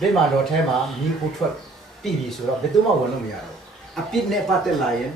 ဒိမာတော်ထဲမှာမိခုထွက်ပြီပြီဆိုတော့ဘယ်သူမှဝင်လို့မရတော့အပစ်နဲ့ပတ်သက်လာရင်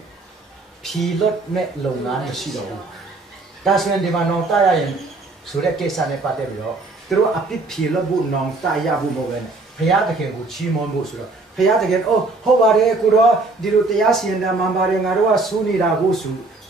ဖြီလွတ်မဲ့လုပ်ငန်းမရှိတော့ဘူးဒါဆိုရင်ဒီမှာနောင်တရရင်ဆိုတဲ့ကိစ္စနဲ့ပတ်သက်ပြီးတော့သူတို့အပစ်ဖြီလွတ်ဖို့နောင်တရဖို့မဟုတ်ပဲနဲ့ဘုရားသခင်ကိုချီးမွမ်းဖို့ဆိုတော့ဘုရားသခင်အိုးဟုတ်ပါတယ်ကိုတော့ဒီလိုတရားစီရင်တာမှန်ပါတယ်ငါတို့ကစူးနေတာကိုစူ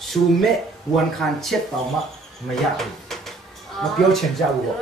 စူမဲ့ဝန်ခံချက်တောင်မှမရဘူးမပြောချင်ကြဘူးပေါ့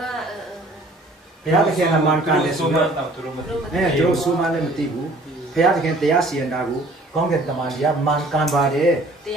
ဘုရားသခင်ကမှန်ကန်တယ်ဆိုဆိုမှတော့တော့သူတို့မသိအဲသူတို့ဆိုမှလည်းမသိဘူး ဘုရားသခင်တရားစီရင်တာကိုကောင်းကင်တမန်ကြီးကမှန်ကန်ပါတယ်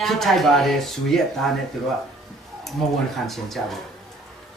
ဖြစ်ထိုက်ပါတယ်ဆိုရက်သားနဲ့သူတို့ကမဝန်ခံချင်ကြဘူး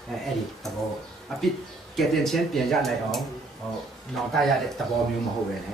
အဲအဲ့ဒီသဘောအပြစ်ကဲတင်ချင်းပြန်ရနိုင်အောင်ဟိုနောင်တရတဲ့သဘောမျိုးမဟုတ်ပဲね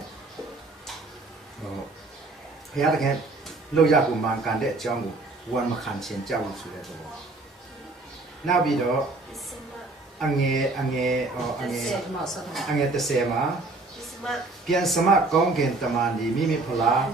ဟိုဘုရားသခင်လောက်ရကိုမှန်ကန်တဲ့အကြောင်းကိုဝန်မခံချင်ကြဘူးဆိုတဲ့သဘောနောက်ပြီးတော့အငယ်အငယ်ဟောအငယ်သမာသမာအငယ်30မှာစမ ပြန်စမကောင်းကင်တမန်ဒီမိမိဖလား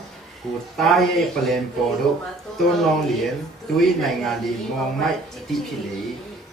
ကိုတားရဲ့ပလန်ပေါ်တို့တွန်းလောင်းလျင်တွေးနိုင်ငံဒီမောင်မိုက်အတိဖြစ်လေ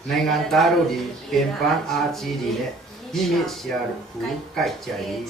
နိုင်ငံသားတို့ဒီပင်ပန်းအားကြီးတွေနဲ့မိမိဆရာတို့ကိုကြိုက်ကြ၏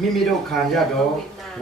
မိမိတို့ခံရသော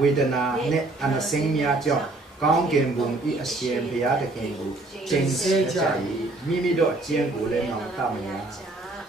ဝေဒနာနှင့်အနစင်းများကြောင့်ကောင်းကင်ဘုံဤအရှင်ဘုရားသခင်ကိုကျင့်စေကြ၏မိမိတို့အကျင့်ကိုလည်းနောင်တမရ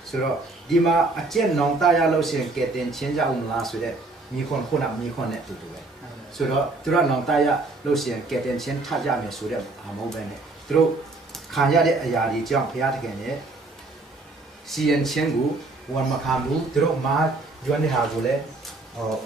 ဆိုတော့ ဒီမှာအကျင့်နောင်တရလို့ရှိရင်ကဲတင်ချင်းကြအောင်လားဆိုတဲ့မိခွန်ခုနမိခွန်နဲ့တူတူပဲဆိုတော့သူတို့နောင်တရလို့ရှိရင်ကဲတင်ချင်းထကြမယ်ဆိုတဲ့အမဟုတ်ပဲနဲ့သူတို့ခံရတဲ့အရာတွေကြောင့်ဘုရားသခင်ရဲ့စီရင်ချင်းကိုဝန်မခံဘူးသူတို့မာကျွမ်းတဲ့ဟာကိုလည်းဟော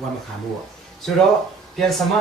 ဝန်မခံဘူးပေါ့ဆိုတော့ပြန်စမ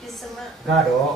ပစ္စမကတော့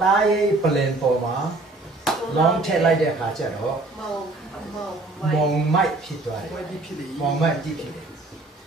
တားရဲ့ပလန်ပေါ်မှာ လောင်းထည့်လိုက်တဲ့အခါကျတော့မောင်မောင်မုံမိုက်ဖြစ်သွားတယ်ဝဲပြီးဖြစ်လေမုံမိုက်တိဖြစ်တယ်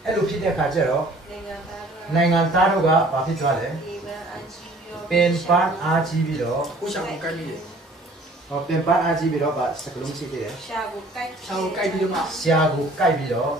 အဲ့လိုဖြစ်တဲ့အခါကျတော့နိုင်ငံသားတို့နိုင်ငံသားတို့ကဘာဖြစ်သွားလဲဒီမအကြီးရောပင်ပန်းအားကြီးပြီးတော့ကိုရှာကိုကိုက်ပြီးတယ်ဟောပင်ပန်းအားကြီးပြီးတော့ဗာစကလုံးရှိသေးတယ်ရှာကိုကိုက်ရှာကိုကိုက်ပြီးတော့မှရှားကိုကိုက်ပြီးတော့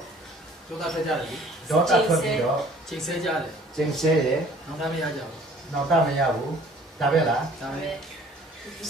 ဒေါသထွက်ကြတယ်လေဒေါသထွက်ပြီးတော့ချိန်ဆဲကြတယ်ကျင်းဆဲတယ်နောက်သားမရကြဘူးနောက်တမရဘူးဒါပဲလားဒါပဲ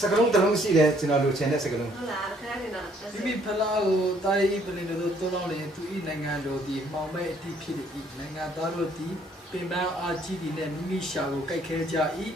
စကလုံးတစ်လုံးရှိတယ်ကျွန်တော်လိုချင်တဲ့စကလုံးဟုတ်လားခဏနေတော့မိမိဖလားကိုတာရီပလင်တို့တိုးလောင်းလင်သူဤနိုင်ငံတော်ဒီမှောင်မဲ့အတိဖြစ်၏နိုင်ငံသားတို့ဒီပင်ပန်းအားကြီးသည်နဲ့မိမိရှာကိုကိုက်ခဲကြ၏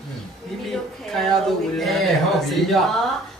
မိမိခံရသောဝေဒနာနဲ့စိတ်ရ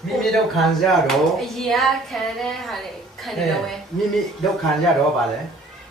မိမိတို့ခံကြတော့အရင်ကခံတဲ့ဟာလေခံနေတော့ပဲမိမိတို့ခံကြတော့ဗာလဲ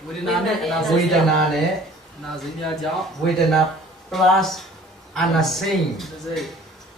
ဝေဒနာနဲ့အနာဝေဒနာနဲ့နာစိတ်များကြောင့်ဝေဒနာ plus အနာစိန်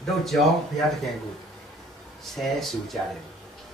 တစ်စိတ်တို့ကြောင့်ဘုရားသခင်ကိုဆဲဆူကြတယ်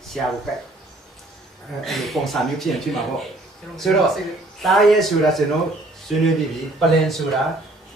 ဆရာကိုကဲအဲအဲ့လိုပုံစံမျိုးဖြစ်ရင်ဖြစ်မှာပေါ့တားရဲဆိုတာကျွန်တော်ဆွေးနွေးပြီးပြီပလန်ဆိုတာ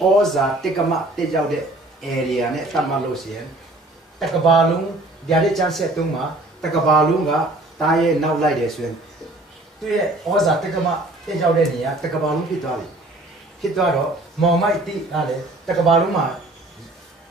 ဩဇာတက္ကမတက်ရောက်တဲ့ area နဲ့သတ်မှတ်လို့ရှိရင်တက္ကဘာလုံးဗျာဒိတ်ချမ်းဆက်တုံးမှာတက္ကဘာလုံးကတားရဲနောက်လိုက်တယ်ဆိုရင်သူ့ရဲ့ဩဇာတက္ကမတက်ရောက်တဲ့နေရာတက္ကဘာလုံးဖြစ်သွားပြီဖြစ်သွားတော့မော်မိုက်တိကလည်းတက္ကဘာလုံးမှာ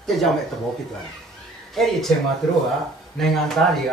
တက်ကြောင်မဲ့သဘောဖြစ်သွားတယ်။အဲ့ဒီအချိန်မှာသူတို့ကနိုင်ငံသားတွေက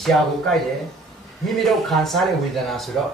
ရှာကိုကြိုက်တယ်မိမိတို့ခံစားတဲ့ဝေဒနာဆိုတော့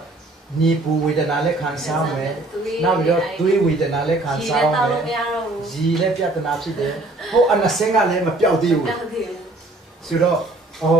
ညီပူဝေဒနာလည်းခံစားမယ်။နောက်ပြီးတော့သွေးဝေဒနာလည်းခံဒီစားလည်းရတောင်းမလို့ယ်မရတော့ဘူး။ရီလည်းပြဿနာဖြစ်တယ်။ဟိုအနစင်းကလည်းမပြောက်သေးဘူးတောင်းတယ်။ဆိုတော့ဟို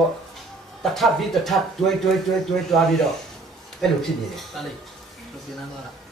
တထပ်ပြီးတထပ်တွဲတွဲတွဲတွဲတွားပြီးတော့အဲ့လိုဖြစ်နေတယ်တားလိုက်လို့ပြန်လာတော့တာ။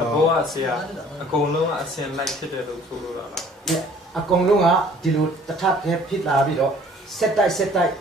အဘောကဆရာအကုန်လုံးကအစင်လိုက်ဖြစ်တယ်လို့ဆိုလိုတာလားနဲ့ အကုန်လုံးကဒီလိုတထပ်တည်းဖြစ်လာပြီးတော့စက်တိုက်စက်တိုက်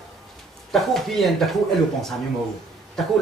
တစ်ခုပြီးရင်တစ်ခုအဲ့လိုပုံစံမျိုးမဟုတ်ဘူးတစ်ခု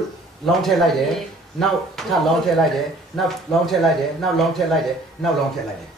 လောင်းထည့်လိုက်တယ်နောက်ထပ်လောင်းထည့်လိုက်တယ်နောက်လောင်းထည့်လိုက်တယ်နောက်လောင်းထည့်လိုက်တယ်နောက်လောင်းထည့်လိုက်တယ်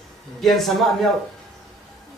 ပြန်စမအမြောက်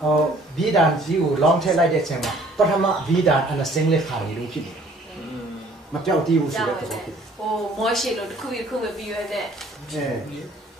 ဟိုဘီဒန်ကြီးကိုလောင်းထည့်လိုက်တဲ့အချိန်မှာပထမဘီဒန်အနစင်းလေးခါရီလို့ဖြစ်နေတယ်อืมမပြောက်သေးဘူးဆိုတဲ့သဘောဖြစ်တယ်ဟိုမောရှိလို့တစ်ခုတစ်ခုမပြီးရတဲ့အဲ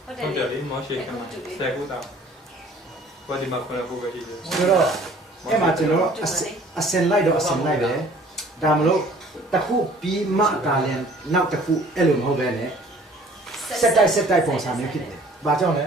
ဟုတ်တဟုတ်တယ်ယ်လေမောရှိခံမှာဆယ်ခုတော င်ဘာဒီမှာခွင့်ဖို့ပဲရှိတယ်ဆိုတော့အဲ့မှာကျွန်တော်အစအစင်လိုက်တော့အစင်လိုက်ပဲဒါမလို့တစ်ခုပြီးမှဒါလည်းနောက်တစ်ခုအဲ့လိုမဟုတ်ပဲနဲ့စက်တိုက်စက်တိုက်ပုံစံမျိုးဖြစ်တယ်။ဘာကြောင့်လဲ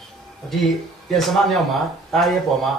။ဒီပြန်စမမြောက်မှာတားရဲပေါ်မှာ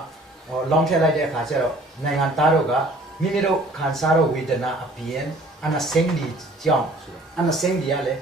ဟောလောင်းထည့်လိုက်တဲ့အခါကျတော့နိုင်ငံသားတို့ကမိမိတို့ခံစားတော့ဝေဒနာအပြင်အနာစင်းဒီကြောင့်ဆိုတော့အနာစင်းဒီကလည်း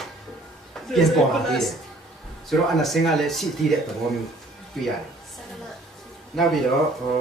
ပြန်ပေါ်လာသေးတယ်။ဆိုတော့အနာစင်းကလည်းရှိသေးတဲ့သဘောမျိုးတွေ့ရတယ်ဆက်ကမ။ နောက်ပြီးတော့ဟော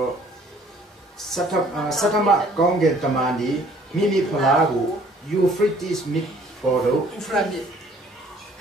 စတအာစတမကောင်းကင်တမန်ဒီမိမိဖလားကို Euphrates မြစ်ပေါ်တော့အင်ဖရာမြစ်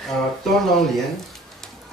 အာတွန်းလုံးလျင်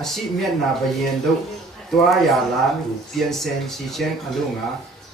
အရှိမျက်နာဘယင်တို့တွားရလာမှုပြန်ဆင်စီချင်းအလုံးက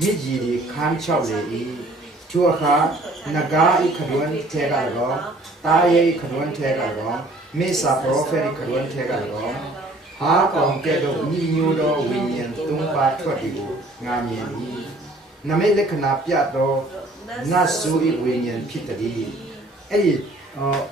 မြစ်ကြီးဒီခန်းချောက်လေ၏သူအခါနဂါဤခဒွန်းထဲကတော့တာယေခဒွန်းထဲကတော့မေစာပရိုဖက်ခဒွန်းထဲကတော့ ဟာကောင်ကဲ့သို့ညီညွတ်သောဝိညာဉ်သုံးပါးထွက်သည်ကိုငါမြင်၏နမိတ်လက္ခဏာပြသောနတ်ဆူဤဝိညာဉ်ဖြစ်သည်အဲ့ဒီအော်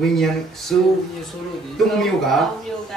ဝိညာဉ်ဆူညဆိုလို့ဒီသုံးမျိုးကကောင်းမျိုးက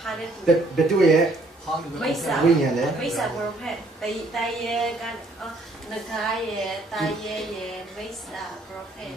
ဟာတဲ့သူဘယ်ဘယ်သူရဲ့ဟောင်းလို့မိတ်ဆာဝိညာဉ်လဲမိတ်ဆာပရိုဖက်တိုင်တိုင်ရဲ့ကအော်နဂါရဲ့တိုင်ရဲ့ရဲ့မိတ်ဆာပရိုဖက်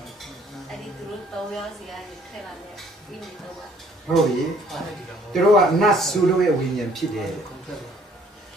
အဲ့ဒီသူတို့တောင်းရစီကနေထည့်လာတဲ့ဝိညာဉ်တော့က ဟုတ်ပြီအားနဲ့ဒီကသူတို့ကနတ်ဆူတို့ရဲ့ဝိညာဉ်ဖြစ်တယ်ကွန်ထရက်ပါ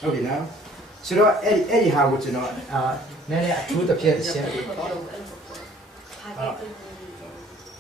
ဟုတ်ပြီနော်ဆိုတော့အဲ့ဒီအဲ့ဒီဟာကိုကျွန်တော်အာနည်းနည်းအထူးတစ်ဖြတ်ရှင်းဟာတဲ့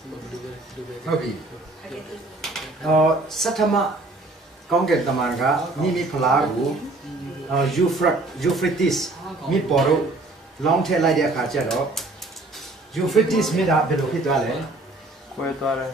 သူဘယ်လိုပဲဘယ်လိုပဲဟုတ်ပြီဟာတဲ့သူအော်စတမကောင်းကင်တမန်ကမိမိဖလားကိုအာယူဖရတ်ယူဖရတီစ်မိပေါ်တော့လောင်းထည့်လိုက်တဲ့အခါကျတော့ယူဖရတီစ်မိတာဘယ်လိုဖြစ်သွားလဲကွဲသွားတယ်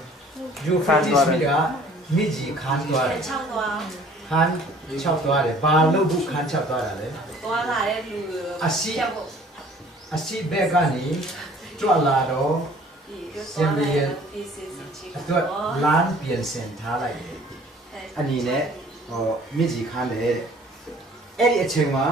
ယူဖရတီစ်မိကမိကြီးခန်းသွားတယ်ချောင်းသွားခန်း6သွားတယ်ဘာလို့ဘူးခန်း6သွားတာလဲသွားလာတဲ့လူအစီအစီဘက်ကနေကြွလာတော့ဒီစီစီချီအတွက်လမ်းပြင်ဆင်ထားလိုက်တယ်အနေနဲ့ဟောမိကြီးခန်းတယ်တဲ့အဲ့ဒီအချိန်မှာ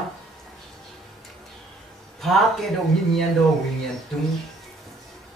ဖားကဲတော့မြင့်မြတ်တော့ဝိညာဉ်တုံး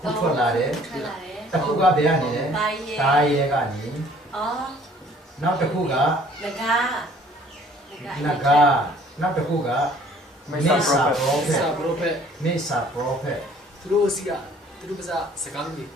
ခုထွက်လာတယ်ထွက်လာတယ် တစ်ခုကဘယ်ကနေလဲတာရဲတာရဲကနေအော်နောက်တစ်ခုကလကားနဂါနောက်တစ်ခုကမေဆာပရောဖစာက်ပရိုဖက်မေဆာပရောဖက်သူတို့စီကသူတို့ကစားစကားလုံးကြီး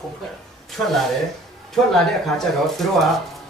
ခုံဖက်ထွက်လာတယ်ထွက်လာတဲ့အခါကျတော့သူတို့က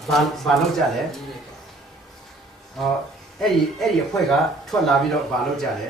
ဘာဘာလုပ်ကြလဲဟောအဲ့ဒီအဲ့ဒီအဖွဲ့ကထွက်လာပြီးတော့ဘာလုပ်ကြလဲ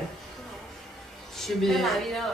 ရှင်ပြဘီလာပြီးတော့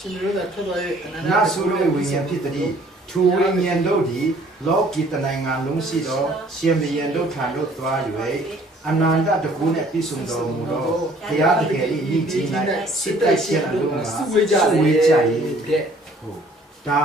ရှင်ဘီတို့ကထွက်သွားတဲ့အနန္တနာဆုရဲ့ဝိညာဉ်ဖြစ်သည်သူဝိညာဉ်တို့သည်လောကီတနိုင်ငံလုံးရှိသောရှင်ဘီယံတို့ထံသို့သွား၍အနန္တတကူနဲ့ပြည့်စုံတော်မူသောဘုရားတကယ်၏ဤကြီး၌စစ်တိုက်ခြင်းအလုံးကစုဝေးကြစုဝေးကြ၏တဲ့တဲ့ဟုတ်ဒါ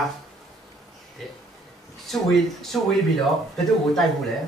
စုဝေးစုဝေးပြီးတော့ဘယ်သူကိုတိုက်ဖို့လဲ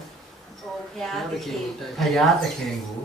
ဟိုဖျားတခင်ဘုရားသခင်ကို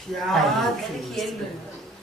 ဖျားတခင်လူ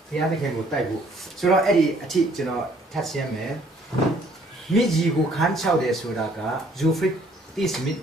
ဘုရားသခင်ကိုတိုက်ဖို့ ဆိုတော့အဲ့ဒီအထိကျွန်တော်ထပ်ရှင်းမယ်မိကြီးကိုခန်းချောက်တယ်ဆိုတာကဂျူဖရစ်တီစမစ်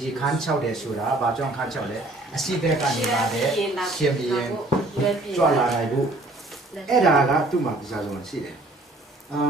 ဒီခန်းချောက်တယ်ဆိုတာဘာကြောင့်ခန်းချောက်လဲအစီဘက်ကနေလာတဲ့ရှင်ဘီရင်ကြွလာနိုင်ဖို့အဲ့ဒါကသူ့မှာပြစားဆုံးရှိတယ်အာ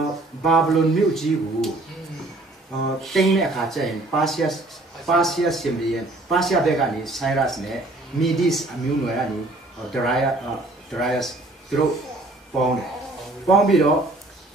ဘာဘလုန်မြို့ကြီးကိုအာတင်းတဲ့အခါကျရင်ပါစီယပ်ပါစီယပ်ရှင်ဘီရင်ပါစီယပ်ဘက်ကနေဆိုင်းရပ်စ်နဲ့မီဒစ်အမျိုးနွယ်ကနေဒရိုင်ယာဒရိုင်ယာစ်သူတို့ပေါင်းတယ် ပေါင်းပြီးတော့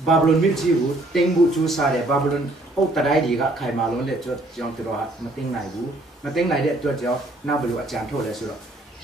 ဘာဘလုန်မြို့ကြီးကိုတင်းဖို့ကြိုးစားတယ်ဘာဘလုန်အုတ်တရိုင်းတွေကခိုင်မာလုံးတဲ့ကြောကြောင့်သူတို့ကမတင်းနိုင်ဘူးမတင်းနိုင်တဲ့အတွက်ကြောင့်နောက်ဘယ်လိုအကြံထုတ်လဲဆိုတော့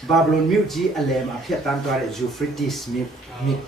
ဘာဘလုန်မြို့ကြီးအလယ်မှာဖြတ်တန်းသွားတဲ့ယူဖရစ်တစ်မြစ်မြစ်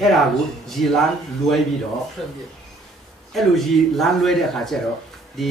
အဲ့ဒါကိုဂျီလန်လွှဲပြီးတော့ဖရက်မြစ်အဲ့လိုကြီးလမ်းလွှဲတဲ့အခါကျတော့ဒီ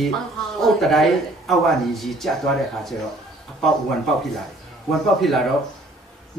အုတ်တရိုင်းအောက်ကနေကြီးကျသွားတဲ့အခါကျတော့အပေါက်ဝန်ပေါက်ဖြစ်လာတယ်ဝန်ပေါက်ဖြစ်လာတော့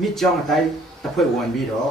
မြစ်ကြောင်းအတိုင်းတစ်ဖွဲ့ဝန်ပြီးတော့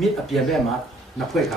မြစ်အပြင်ဘက်မှာ နှစ်ဖွဲ့က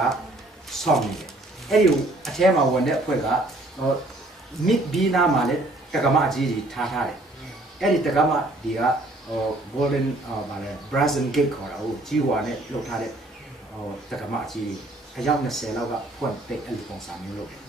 ဆောင်းနေတယ်အဲ့ဒီအထဲမှာဝန်တဲ့အဖွဲ့ကဟိုမြစ်ဘီနာမှာလည်းတက္ကမအကြီးကြီးထားထားတယ်အဲ့ဒီတက္ကမဒီကဟို golden ဟိုဗာလဲ brazen gate ခေါ်တာဟိုကြီးဝါနဲ့လှုပ်ထားတဲ့ဟိုတက္ကမအကြီးအယောက်20လောက်ကဖွင့်ပိတ်အဲ့လိုပုံစံမျိုးလုပ်တယ်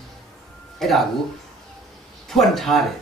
အဲ့ဒါကိုဖွင့်ထားတယ်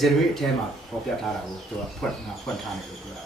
ဇန်နဝါရီအထဲမှာပေါ်ပြထားတာကိုသူကဖွင့်ငါဖွင့်ထားတယ်လို့ပြောတာ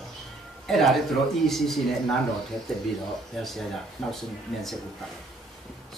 အဲ့ဒါလည်းသူတို့ ECC နဲ့နန်းတော်ထဲတက်ပြီးတော့ဘယ်ဆရာကနောက်ဆုံးမြန်ဆက်ကိုပတ်တယ်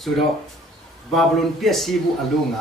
ဆိုတော့ဘာဘလုန်ပြည့်စည်မှုအလုံးက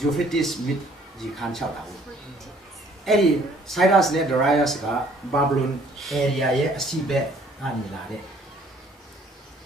ယူဖီတစ်မစ်ဂျီခန်ချောက်တာဘူးအဲ့ဒီ Cyrus နဲ့ Darius ကဘာဘလုန် area ရဲ့အစီဘက်ကနေလာတဲ့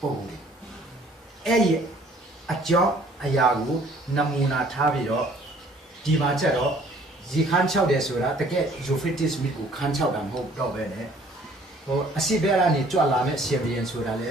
ပုံတွေအဲ့ဒီအကြောင်းအရာကိုနမူနာထားပြီးတော့ဒီမှာကျတော့ ရီခန်းချောက်တယ်ဆိုတာတကယ် Euphrates မြစ်ကိုခန်းချောက်တာမဟုတ်တော့ပဲねဟိုအစီဘက်ကနေကြွလာမဲ့ရှင်ဘီယန်ဆိုတာလေ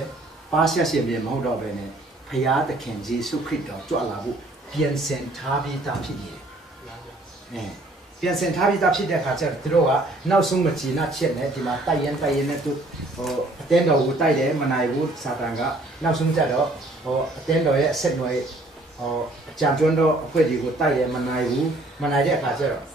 ပါရှာရှင်ဘီယန်မဟုတ်တော့ပဲねဖယားသခင်ယေရှုခရစ်တော်ကြွလာဖို့ပြန်စင်ထားပြီးသားဖြစ်နေတယ်အဲပြန်စင်ထားပြီးသားဖြစ်တဲ့အခါကျတော့သူတို့ကနောက်ဆုံးမချီနာချက်နဲ့ဒီမှာတိုက်ရင်တိုက်ရင်နဲ့သူဟိုအတင်းတော်ကိုတိုက်တယ်မနိုင်ဘူးစာတန်ကနောက်ဆုံးကျတော့ဟိုအတင်းတော်ရဲ့အဆက်နွယ် ဟိုအကြံကျွန်းတော့အဖွဲ့ဒီကိုတိုက်တယ်မနိုင်ဘူးမနိုင်တဲ့အခါကျတော့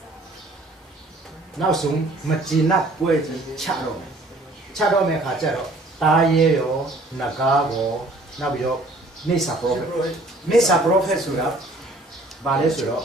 နောက်ဆုံးမချီနာပွဲကြီးချတော့မယ်ချတော့မယ့်အခါကျတော့တားရဲရောနဂါဘောနောက်ပြီးတော့မေဆာပရောဖက်မေဆာပရောဖက်ဆိုတာဘာလဲဆိုတော့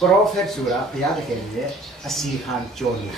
ပရောဖက်ဆိုတာဘုရားသခင်ရဲ့အစီခံကြော်နေ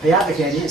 ဘုရားသခင်ရဲ့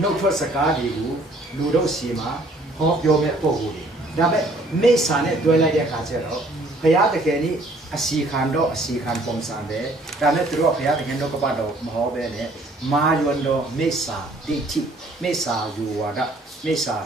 နှုတ်ထွက်စကားတွေကိုလူတို့စီမှာဟောပြောမဲ့ပုံကိုယ်တွေဒါပေမဲ့မေဆာနဲ့တွဲလိုက်တဲ့အခါကျတော့ ဘုရားသခင်ရဲ့အစီခံတော့အစီခံပုံစံပဲဒါနဲ့သူတို့ကဘုရားသခင်တို့ကပတ်တော့မဟောပဲနဲ့မာယွန်တော့မေဆာဒိဋ္ဌိမေဆာယူဝါဒမေဆာ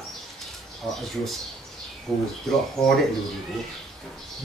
ဟောအယူစကိုသူတို့ဟောတဲ့လူတွေကို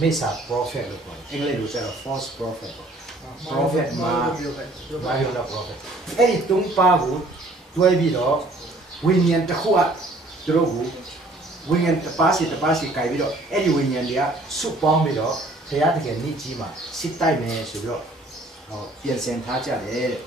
မေဆာ prophet လို့ခေါ်တယ်အင်္ဂလိပ်လိုကျတော့ false prophet ပေါ့ prophet မှာဘာလို့လဲ prophet အဲ့ဒီသုံးပါးကိုတွဲပြီးတော့ဝိညာဉ်တစ်ခုကသူတို့ကို ဝိညာဉ်တစ်ပါးစီတစ်ပါးစီကြိုက်ပြီးတော့အဲ့ဒီဝိညာဉ်တွေကစုပေါင်းပြီးတော့ဘုရားသခင်နေ့ကြီးမှာစစ်တိုက်မယ်ဆိုပြီးတော့ဟောပြင်ဆင်ထားကြတယ်တဲ့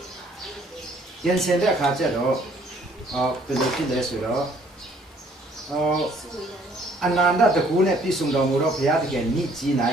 ပြင်ဆင်တဲ့အခါကျတော့ဟောဘယ်လိုဖြစ်လဲဆိုတော့ဟောအနန္တတကူနဲ့ပြည့်စုံတော်မူသောဘုရားသခင်နိကြီး၌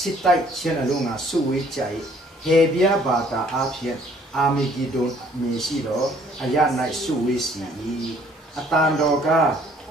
စစ်တိုက်ခြင်းအလုံးငါစုဝေးကြ၏ဟေဘီယာဘာတာအဖြစ်အာမီဂီဒွန်မြင်ရှိတော့အရ၌စုဝေးစီ၏အတန်တော်က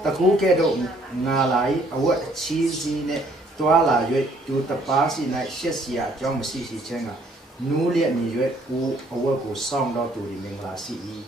တကူကဲ့သို့ငါလာ၏အဝတ်အချီးစီးနှင့်တွာလာ၍သူတပါးစီ၌ရှက်စီရာအကြောင်းမရှိရှိခြင်းကနူးလျက်မြည်၍ကိုအဝတ်ကိုစောင့်တော့သူဒီမင်္ဂလာရှိ၏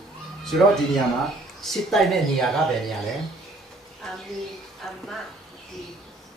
ဆိုတော့ဒီနေရာမှာစစ်တိုက်တဲ့နေရာကဘယ်နေရာလဲအာမီအမဒီ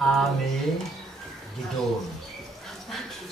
အာမေဂီဒွန်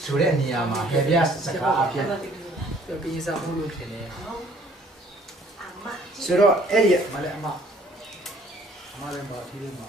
ဆိုတဲ့နေရာမှာဟေဘီယာစကားအဖြစ်ပြောကင်းစားမှုလို့ထင်တယ်အမဆိုတော့အဲ့ဒီမလည်းအမအ မလည်းပါထီးလေးမှာ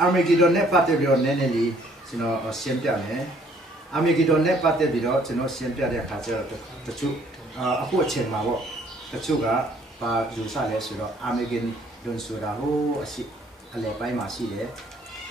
အာမေဂီဒွန်နဲ့ပတ်သက်ပြီးတော့နည်းနည်းလေးကျွန်တော်ရှင်းပြမယ်အာမေဂီဒွန်နဲ့ပတ်သက်ပြီးတော့ကျွန်တော်ရှင်းပြတဲ့အခါကျတော့တချို့အခုအချိန်မှာပေါ့တချို့ကပါယူဆလဲဆိုတော့အာမေဂီဒွန်ဆိုတာဟိုအရှိအလဲပိုင်းမှာရှိတယ်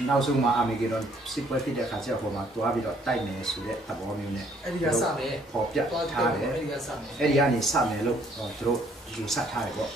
နောက်ဆုံးမှာအာမေဂီဒွန်စစ်ပွဲဖြစ်တဲ့အခါကျတော့ဟိုမှာတွားပြီးတော့တိုက်မယ်ဆိုတဲ့သဘောမျိုးနဲ့အဲ့ဒီကစမယ်ပေါ်ပြသွားထားတယ်တယ်အဲ့ဒီကစမယ်အဲ့ဒီကနေစမယ်လို့သူတို့ယူဆထားတယ်ပေါ့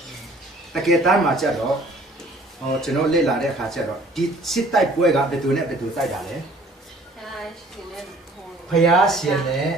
တကယ်တမ်းမှာကျတော့ ဟောကျွန်တော်လေ့လာတဲ့အခါကျတော့ဒီစစ်တိုက်ပွဲကဘယ်သူနဲ့ဘယ်သူတိုက်တာလဲဒါရှင်နေဟိုဖျားရှင်နဲ့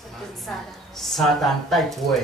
စင်စားတာစာတန်တိုက်ပွဲ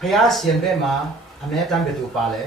ဖျားရှင်ဘက်မှာအမေတန်ဘယ်သူပါလဲ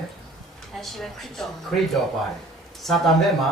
ဒါရှိပဲခရစ်တော်ခရစ်တော်ပါတယ်စာတန်ဘက်မှာ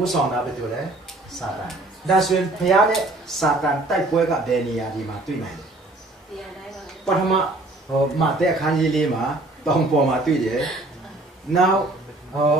ဥဆောင်တာဘယ်သူလဲစာတန်ဒါဆိုရင်ဖျားနဲ့စာတန်တိုက်ပွဲကဘယ်နေရာဒီမှာတွေ့နိုင်လဲဒီအတိုင်းပါလေပထမဟိုမတဲ့အခန်းကြီးလေးမှာတောင်ပေါ်မှာတွေ့တယ်။နောက် ဟို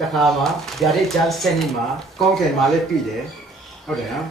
တခါမှာဗျာဒိတ်ချန်စနစ်မှာကောင်းကင်မှာလည်းတွေ့တယ်။ဟုတ်တယ်နော်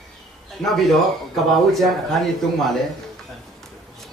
။နောက်ပြီးတော့ကဘာဝချန်အခန်းကြီး၃မှာလည်း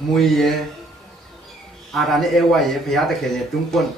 မွေရယ်အာရနဲ့အဲဝရယ်ဘုရားတခင်ရဲ့တွန်းပွန့်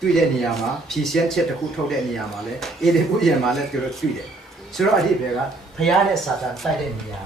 တွေ့တဲ့နေရာမှာဖြည့်ရှင်းချက်တစ်ခုထုတ်တဲ့နေရာမှာလည်းအေဒီဥယျာဉ်မှာလည်းသူတို့တွေ့တယ်။ဆိုတော့အဒီဘယ်ကဘုရားနဲ့စာတန်တိုက်တဲ့နေရာ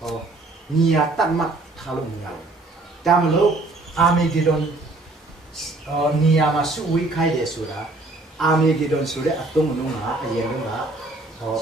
ဟောနေရာတတ်မှတ်ထားလို့မရဘူး။ဒါမလို့အာမေဂီဒွန်အော် နေရာမှာစုဝေးခိုင်းတယ်ဆိုတာအာမေဂီဒွန်ဆိုတဲ့အသုံးအနှုန်းကအရင်ကဟော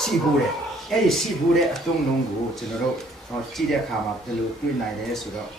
ရှိဖို့တဲ့အဲ့ဒီရှိဖို့တဲ့အသုံးအနှုန်းကိုကျွန်တော်တို့ဟောကြည့်တဲ့အခါမှာဘယ်လိုတွေ့နိုင်လဲဆိုတော့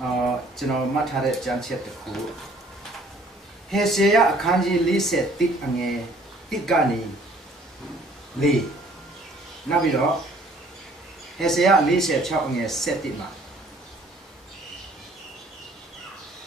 အာကျွန်တော်မှတ်ထားတဲ့ကြမ်းချက်တစ်ခုဟေဆေယအခန်းကြီး40တိအငယ်တိကနေလေးနောက်ပြီးတော့ဟေဆေယ46အငယ်7မှာ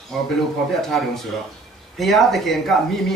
ဟောဘယ်လိုဖော်ပြထားတယ်ဆိုတော့ဖျားသခင်ကမိမိ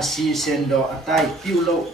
အစီအစဉ်တော်အတိုင်းပြုလုပ်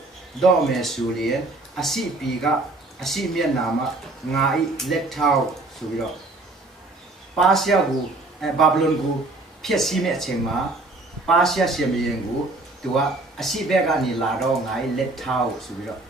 တော့မယ်ဆိုရင်အစီပီကအစီမျက်နာမှာငါဤလက်ထောက်ဆိုပြီးတော့ပါရှားကိုအဲဘာဘလုန်ကိုဖျက်ဆီးမဲ့အချိန်မှာပါရှားရှင်မင်းကိုသူကအစီဘက်ကနေလာတော့ငါဤလက်ထောက်ဆိုပြီးတော့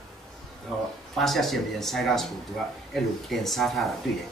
ဟောပါရှားရှင်မင်းဆိုင်ရပ်ကိုသူကအဲ့လိုတင်စားထားတာတွေ့တယ်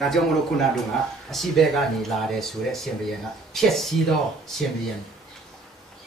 ဒါကြောင့်မလို့ခုနတုန်းကအစီဘက်ကနေလာတယ်ဆိုတဲ့ရှင်ဘုရင်ကဖြစ်စည်းသောရှင်ဘုရင်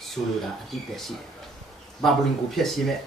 ဆိုလိုတာအတိပဲရှိတယ်။ဘာဘလုံကိုဖြစ်စည်းမဲ့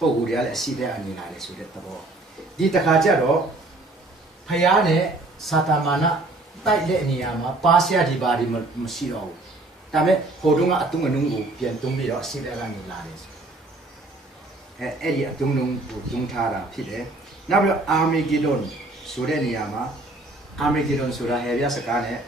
ပုံကူတွေကလည်းအစီဘက်ကနေလာတယ်ဆိုတဲ့သဘောဒီတစ်ခါကျတော့ဖယားနဲ့စာတာမာနတိုက်တဲ့နေရာမှာပါရှားဒီပါဒီမရှိတော့ဘူး။ဒါပေမဲ့ဟိုတုန်းကအတုံးအနုံးကိုပြန်တုံးပြီးတော့အစီဘက်ကနေလာတယ်ဆိုအဲအဲ့ဒီအတုံးလုံးကိုတုံးထားတာဖြစ်တယ်။နောက်ပြီးတော့အာမီဂီဒွန်ဆိုတဲ့နေရာမှာ အာမေဂီဒွန်ဆိုတာဟေဗျာစကားနဲ့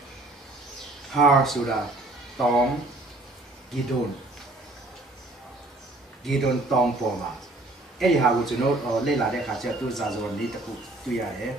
ဟာဆိုတာတောင်ဂီဒွန်ဂီဒွန်တောင်ပေါ်မှာအဲ့ဒီဟာကိုကျွန်တော်လေ့လာတဲ့အခါကျသူစာစုံလေးတစ်ခုတွေ့ရတယ်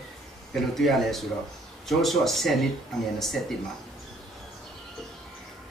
ဘယ်လိုတွေ့ရလဲဆိုတော့ဂျိုးဆွတ်ဆယ်နစ်အငယ်27မှာ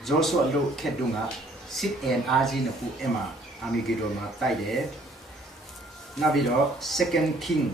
ဂျိုးဆွတ်လို့ခက်တုံးကစစ်အန်အာဂျီနခုအမအာမေဂီဒွန်မှာတိုက်တယ်နောက်ပြီးတော့ second king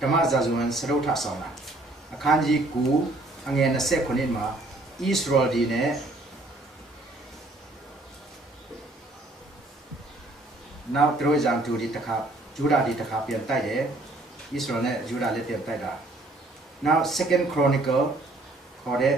ဓမ္မဇာဇဝန်စရုထဆောင်တာ အခန်းကြီး9အငယ်29မှာဣသရေလဒီနဲ့နောက်သူတို့ဇံတူဒီတခါဂျူဒာဒီတခါပြန်တိုက်တယ်ဣသရေလနဲ့ဂျူဒာလည်းပြန်တိုက်တာနောက် second chronicle ခေါ်တဲ့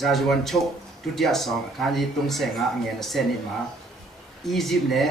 ဇာဇဝန်ချုပ်ဒုတိယဆောင်အခန်းကြီး35အငယ်20မှာ Egypt နဲ့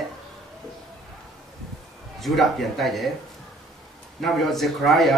ဂျူဒာပြန်တိုက်တယ်နောက်ပြီးတော့ဇခရာယ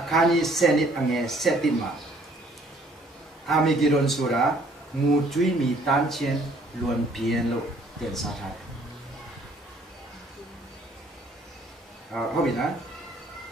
အခန်းကြီး7နှစ်အငယ်7မှာအာမီဂီဒွန်ဆိုတာငူကျွီးမီတန်းချင်းလွန်ပြင်းလို့တင်စားထားတယ်အာဟုတ်ပြီလား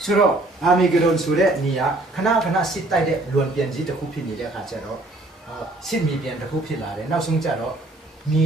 ဆိုတော့အာမီဂီဒွန်ဆိုတဲ့နေရာခဏခဏစစ်တိုက်တဲ့လွန်ပြန်ကြီးတစ်ခုဖြစ်နေတဲ့အခါကျတော့အာစစ်မီပြန်တစ်ခုဖြစ်လာတယ်နောက်ဆုံးကျတော့မီ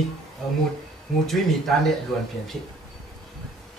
ငူငူကျွီးမီတန်းတဲ့လွန်ပြန်ဖြစ်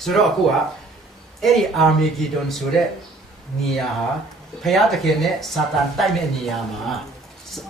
ဆိုတော့အခုကအဲ့ဒီအာမီဂီဒွန်ဆိုတဲ့ နေရာဟာဖယားတခင်နဲ့စာတန်တိုက်မဲ့နေရာမှာ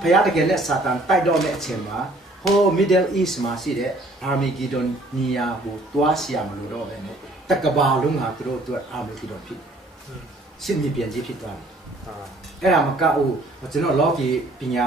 ဖယားတခင်နဲ့စာတန်တိုက်တော့တဲ့အချိန်မှာဟို Middle East မှာရှိတဲ့ Armageddon နေရာကိုတွားစီရမလို့တော့ပဲနဲ့တကဘာလုံးဟာသူတို့အတွက် Armageddon ဖြစ်စစ်မြေပြင်ကြီးဖြစ်သွားတယ်အာအဲ့ဒါမကဘူးကျွန်တော်လော်ကီပညာ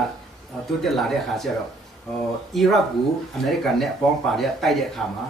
တိုးတက်လာတဲ့အခါကျတော့ဟိုအီရတ်ကိုအမေရိကန်နဲ့ပေါင်းပါတဲ့တိုက်တဲ့အခါမှာ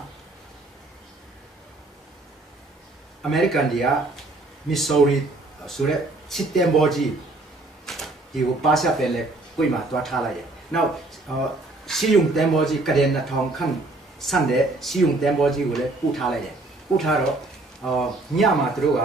အမေရိကန်တွေကမစ်ဆိုရီ ဆိုတဲ့စစ်တမ်ဘောကြီးဒီကိုပါစပဲလေကိုမှာတွားထားလိုက်ရဲ့နောက်စီယုံတမ်ဘောကြီးကရင်နထောင်ခန့်ဆန်တဲ့စီယုံတမ်ဘောကြီးကိုလည်းပို့ထားလိုက်ရဲ့ပို့ထားတော့အော်ညမှာသူတို့က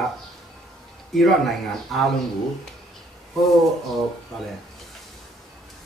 အီရတ်နိုင်ငံအားလုံးကိုဟိုဟိုဗာလဲ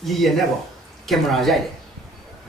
ရည်ရနဲ့ပေါ့ကင်မရာရိုက်တယ်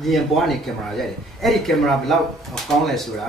ရည်ရပေါ်ကနေကင်မရာရိုက်တယ်အဲ့ဒီကင်မရာဘယ်လောက်ကောင်းလဲဆိုတာ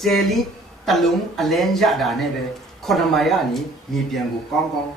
ကျယ်လီတလုံးအလင်းရတာနဲ့ပဲ ခုနမိုင်ကနေမြေပြန်ကိုကောင်းကောင်း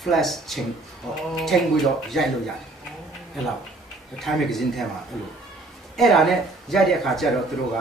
flash ချင်းဟိုချိန်ပြီးတော့ရိုက်လို့ရတယ်အဲ့လောက် Time magazine ထဲမှာအဲ့လိုအဲ့ဒါနဲ့ရိုက်တဲ့အခါကျတော့သူတို့က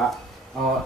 အော်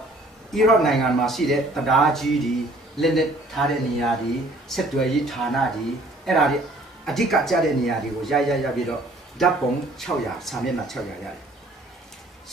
အီရတ်နိုင်ငံမှာရှိတဲ့တရားကြီးဒီလက်နဲ့ထားတဲ့နေရာဒီဆက်သွယ်ရေးဌာနဒီအဲ့ဒါတွေအဓိကကျတဲ့နေရာတွေကိုရိုက်ရိုက်ရပြီးတော့ဓာတ်ပုံ600စာမျက်နှာ600ရတယ်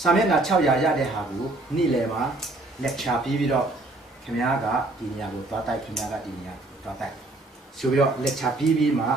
စာမျက်နှာ600ရတဲ့ဟာကိုနေ့လယ်မှာ lecture ပြီးပြီးတော့ ခင်ဗျားကဒီနေရာကိုသွားတိုက်ခင်ဗျားကဒီနေရာကိုသွားတိုက်ဆိုပြီးတော့ lecture ပြီးပြီးမှ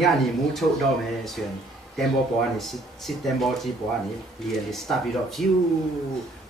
ညနေမူးထုတ်တော့မယ်ဆိုရင် tempo ပေါ်ကနေစစ် tempo ကြီးပေါ်ကနေ really start ပြီးတော့ view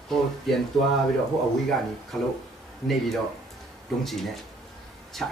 ဟိုပြန်သွားပြီးတော့ဟိုအဝေးကနေခလုတ်နေပြီးတော့ဒုံးချီနဲ့ချတာ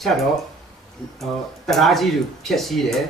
ချတော့ဟိုတရားကြီးတွေဖြက်စီးတယ်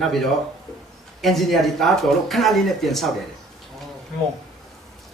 နောက်ပြီးတော့ engineer တွေတားတော်လို့ခဏလေးနဲ့ပြန်ဆောက်တယ်တဲ့မုံ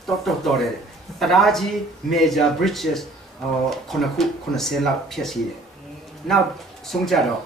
တော်တော်တော်တယ် တရားကြီး major bridges ဟိုခုနှစ်ခုခုနှစ်ဆင်းလောက်ဖြက်စီးတယ်နောက်ဆုံးကြတော့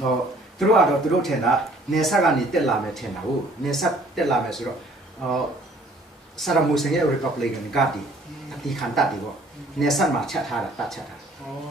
ဟိုသူတို့ကတော့သူတို့ထင်တာနေဆက်ကနေတက်လာမယ်ထင်တာဟုတ်နေဆက်တက်လာမယ်ဆိုတော့ဟိုဆာရမူစင်ရဲ့ Republican ကတည်းအတီခံတတ်တယ်ပေါ့နေဆက်မှာချက်ထားတာတတ်ချက်ထား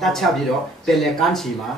တတ်ချက်ပြီးတော့ပယ်လေကန်းချီမှာ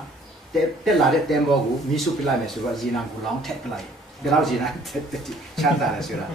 တက်တက်လာတဲ့တန်ဘောကိုမီးစုပလိုက်မယ်ဆိုတော့ရေနံကိုလောင်းထက်ပလိုက်ဒါတော့ရေနံတက်တက်ချမ်းသာတယ်ဆိုတာ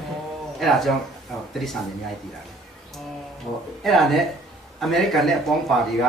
အဲ့ဒါကြောင့်တတိဆန်တွေအများကြီးတည်တာလေ ဟိုအဲ့ဒါနဲ့အမေရိကန်နဲ့အပေါင်းပါတီက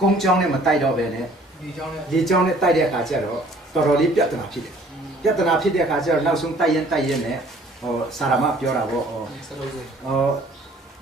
ကုန်းကြောင်းနဲ့မတိုက်တော့ပဲနဲ့ဒီကြောင်းနဲ့လေကြောင်းနဲ့တိုက်တဲ့အခါကျတော့တော်တော်လေးပြဿနာဖြစ်တယ်ပြဿနာဖြစ်တဲ့အခါကျတော့နောက်ဆုံးတိုက်ရင်တိုက်ရင်နဲ့ဟိုဆာရမပြောတာပေါ့ဟိုစလုံးစဟို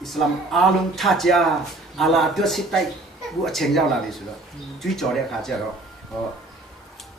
အစ္စလာမ်အားလုံးထကြအလာအတွက်စစ်တိုက်ဘူးအချိန်ရောက်လာပြီဆိုတော့ကြွေးကြော်တဲ့အခါကျတော့ဟို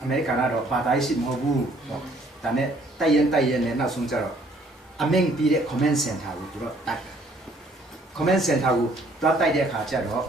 အမေရိကန်ကတော့ပါတိုင်းရှိမဟုတ်ဘူးဟိုဒါနဲ့တိုက်ရင်တိုက်ရင်နဲ့နောက်ဆုံးကျတော့အမင်းပြီးတဲ့ comment center ကိုသူတို့တိုက်တယ် comment center ကိုတွားတိုက်တဲ့ခါကျတော့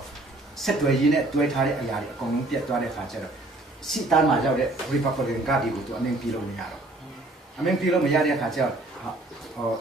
ဆက်တွယ်ရင်းနဲ့တွဲထားတဲ့အရာတွေအကုန်လုံးပြတ်သွားတဲ့ခါကျတော့စီတန်းမှာရောက်တဲ့ Republican ကဒီကိုသူအမင်းပြလို့မရတော့အမင်းပြလို့မရတဲ့ခါကျတော့ဟော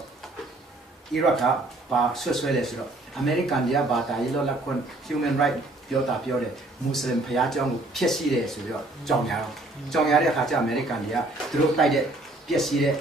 အီရက်ကဘာဆွဲဆွဲလဲဆိုတော့အမေရိကန်ကဘာတာရေးလို့လက်ခွန် human right ပြောတာပြောတယ်မွတ်စလင်ဘုရားကျောင်းကိုဖျက်ဆီးတယ်ဆိုပြီးတော့ကြောင်ရအောင်ကြောင်ရတဲ့အခါကျအမေရိကန်တွေကသူတို့တိုက်တဲ့ပျက်စီးတဲ့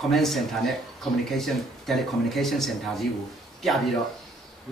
comment center နဲ့ communication telecommunication center ကြီးကို ပြပြီးတော့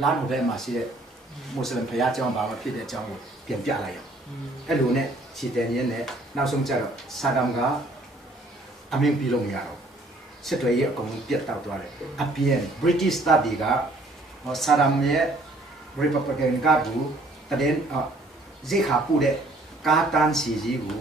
လာနိုဘယ်မှာရှိတဲ့မွတ်စလင်ဘုရားကျောင်းဘာမှဖြစ်တဲ့အကြောင်းကိုပြန်ပြလိုက်ရအောင်အဲ့လိုနဲ့ခြေတန်ရင်းနဲ့နောက်ဆုံးကျတော့ဆာဒမ်ကအမင်းပြလို့မရတော့စစ်တွေရဲ့အကုန်လုံးပြတ်တောက်သွားတယ်အပြင် British study ကဆာဒမ်ရဲ့ Republican ကဘူးတရင်ဇေခါပူတဲ့ကာတန်စီကြီးကို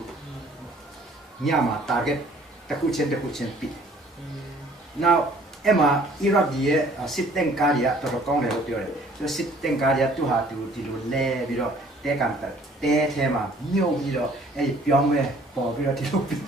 ညမှာ target တစ်ခုချင်းတစ်ခုချင်းပြ Now အမ Iraq ရဲ့စစ်တင်ကားရတော်တော်ကောင်းတယ်လို့ပြောတယ်ဆိုစစ်တင်ကားရသူဟာသူဒီလိုလဲပြီးတော့တဲကန်တဲထဲမှာမြုပ်ပြီးတော့အဲ့ဒီပြောင်းလဲပေါ်ပြီးတော့ဒီလိုပစ်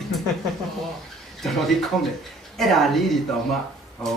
တော်တော်ဒီကောင်းတယ်အဲ့ဒါလေးတွေတော့မှဟို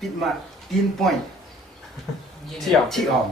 pin mark pin point ထိအောင်ထိအောင်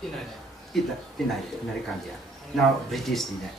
ပြင်နိုင်တယ် pit လာ pin နိုင်တယ် American ကြီး now British တွေနဲ့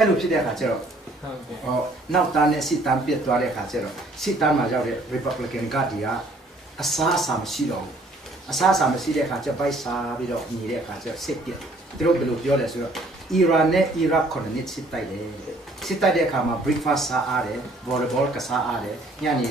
အဲ့လိုဖြစ်တဲ့အခါကျတော့ဟုတ်ကဲ့ဟောနောက်တန်းနဲ့စစ်တမ်းပြတ်သွားတဲ့အခါကျတော့စစ်တမ်းမှာရောက်တဲ့ Republican ကတီကအစားအစာမရှိတော့ဘူးအစားအစာမရှိတဲ့အခါကျပိုက်စားပြီးတော့ညီတဲ့အခါကျစစ်ပြတ်သူတို့ဘယ်လိုပြောလဲဆိုတော့ Iran နဲ့ Iraq ခုနှစ်စစ်တိုက်တယ်စစ်တိုက်တဲ့အခါမှာ breakfast စားအားတယ် volleyball ကစားအားတယ်ညနေ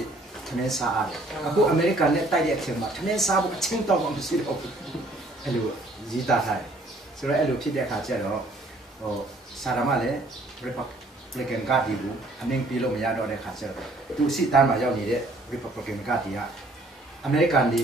ထမင်းစားအားတယ်အခုအမေရိကန်နဲ့တိုက်တဲ့အချိန်မှာထမင်းစားဖို့အချင်းတော့မှမရှိတော့ဘူးအဲ့လိုရေးသားထားတယ်ဆိုတော့အဲ့လိုဖြစ်တဲ့အခါကျတော့ဟို ဆာရမလည်း Republican ကတီကိုအမင်းပြေလို့မရတော့တဲ့ခါကျတော့သူစစ်တမ်းမှာရောက်နေတဲ့ Republican ကတီကအမေရိကန်ဒီ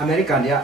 အမေရိကန်တွေက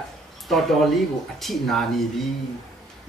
တော်တော်လေးကိုအထိနာနေပြီ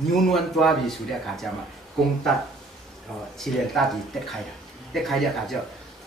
ညှိုးနွမ်းသွားပြီဆိုတဲ့အခါကျမှကုန်းတက်ဟောခြေလက်တက်ပြီးတက်ခိုင်းတာတက်ခိုင်းတဲ့အခါကျ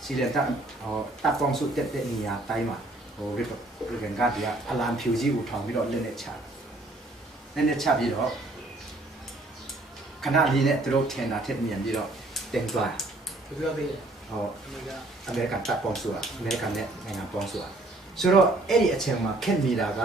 ခြေလက်တက်ဟောတပ်ပေါင်းစုတက်တဲ့နေရာတိုင်းမှာဟိုရစ်ရကန်ကတည်းကအလံဖြူကြီးကိုထောင်ပြီးတော့လက်နဲ့ချလက်နဲ့ချပြီးတော့ ခဏလေးနဲ့သူတို့ထင်တာထက်မြန်ပြီးတော့တင်သွား ဘယ်လိုလဲ ဟော အမေက အမေရိကန်တပ်ပေါင်းစုอ่ะအမေရိကန်နဲ့နိုင်ငံပေါင်းစုอ่ะဆိုတော့အဲ့ဒီအချိန်မှာခက်နေတာက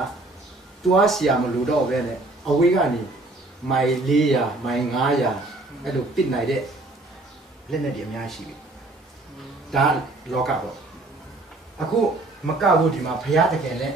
တွားစီရမလို့တော့ပဲနဲ့အဝေးကနေမိုင်400မိုင်900အဲ့လိုပစ်နိုင်တဲ့လက်နဲ့ဒီအများရှိပြီဒါလောကပေါ့အခုမကဘူးဒီမှာဘုရားတကယ်နဲ့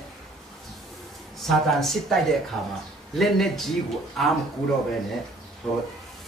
စာတန်စစ်တိုက်တဲ့အခါမှာလက်နဲ့ကြီးကိုအားမကူတော့ပဲနဲ့ဟို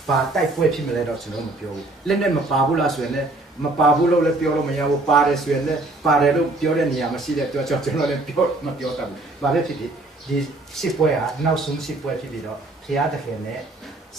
ပါတိုက်ပွဲဖြစ်မလဲတော့ကျွန်တော်မပြောဘူးလက်နဲ့မပါဘူးလားဆိုရင်လည်းမပါဘူးလို့လည်းပြောလို့မရဘူးပါတယ်ဆိုရင်လည်းပါတယ်လို့ပြောတဲ့နေရာမှာရှိတဲ့အတွက်ကြောင့်ကျွန်တော်လည်းပြောမပြောတတ်ဘူးဘာပဲဖြစ်ဖြစ်ဒီစစ်ပွဲဟာနောက်ဆုံးစစ်ပွဲဖြစ်ပြီးတော့ဘုရားတခင်နဲ့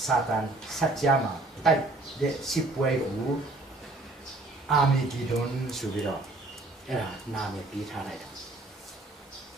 စာတန်ဆက်ကြမှာတိုက်တဲ့စစ်ပွဲကိုအာမီဂီဒွန်ဆိုပြီးတော့အဲ့ဒါနာမည်ပေးထားလိုက်တာ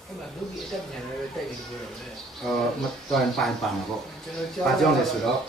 အဲ့မှာလူကြီးအတက်မြန်လည်းတိုက်နေပြောတယ်လေအာမတော်ရင်ပိုင်ပါမှာပေါ့ကျွန်တော်ကြား။ဘာကြောင့်လဲဆိုတော့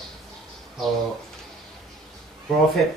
ဟို prophet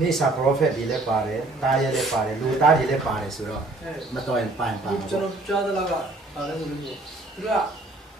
နေစာ prophet ဒီလည်းပါတယ်၊တားရဲလည်းပါတယ်၊လူသားတွေလည်းပါတယ်ဆိုတော့အဲ့မတော်ရင်ပိုင်ပါမှာကျွန်ပေါ့တော်ကြားသလားကဘာလဲဆိုလို့မျိုးသူက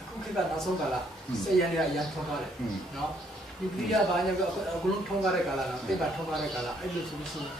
အခုခေတ်ကနောက်ဆုံးကာလစေရန်တွေကအရန်ထုံးထားတယ်။อืมနော်ဒီပြည်ကဘာညာကအကုန်လုံးထုံးထားတဲ့ကာလလားတိတ်ကထုံးထားတဲ့ကာလအဲ့လိုဆိုလို့ရှိရင်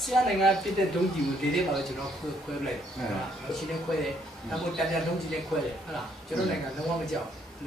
ဆရာနိုင်ငံပြစ်တဲ့ဒုံးကြီးကိုဒေတဲ့မှာပဲကျွန်တော်ခွဲခွဲလိုက်ဟုတ်လားမရှင်နဲ့ခွဲတယ်အမို့တန်တန်ဒုံးကြီးနဲ့ခွဲတယ်ဟုတ်လားကျွန်တော်နိုင်ငံလုံးဝမကြောက်ဟု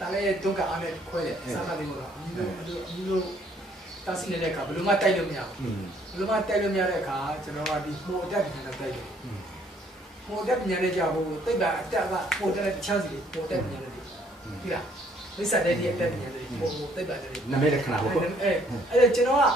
တာလဲဒုက္ခအားနဲ့ခွဲတယ်စားမှတ်တယ်လို့အမျိုးမျိုးအမျိုးတားဆီးနေတဲ့အခါဘယ်လိုမှတိုက်လို့မရဘူးဘယ်လိုမှတိုက်လို့မရတဲ့အခါကျွန်တော်ကဒီဟိုအတက်ပြန်တိုက်တယ်ဟိုအတက်ပြန်တဲ့ကြာဟိုတိတ်ပါအတက်ကဟိုတက်တဲ့ချမ်းစီဟိုတက်ပြန်တယ်ဒီလားမိစ္ဆာတဲ့ဒီအတက်ပြန်တယ်ဟိုဟိုတိတ်ပါတယ်နမဲတဲ့ခဏပေါ့အဲအဲ့ဒါကျွန်တော်က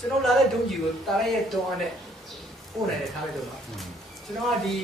ကျွန်တော်လာတဲ့ဒုံကြီးကိုတားလိုက်ရဲ့တောင်းနဲ့ပို့နိုင်တဲ့ထားလိုက်တော့ပါကျွန်တော်ကဒီ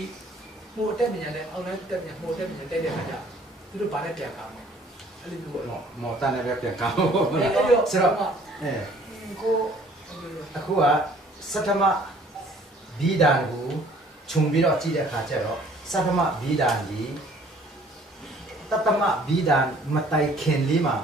ဟိုအတက်ပြန်တဲ့အောက်လမ်းတက်ပြန်ဟိုတက်ပြန်တိုက်တဲ့အခါကျသူတို့ဘာနဲ့ပြန်ကားမလဲ အဲ့လိုမျိုးပေါ့နော်မော်တန်လည်းပဲပြန်ကောင်းပေါ့အဲ့လားတော့ဆိုတော့အဲကိုအခုကစတ္တမဘီဒန်ကိုခြုံပြီးတော့ကြည့်တဲ့အခါကျတော့စတ္တမဘီဒန်ကြီးတတမဘီဒန်မတိုင်ခင်လေးမှာ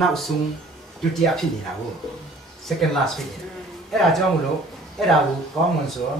နောက်ဆုံးဒုတိယဖြစ်နေတာကို second last ဖြစ်နေတာအဲ့ဒါကြောင့်မလို့အဲ့ဒါကိုကောင်းမွန်စွာ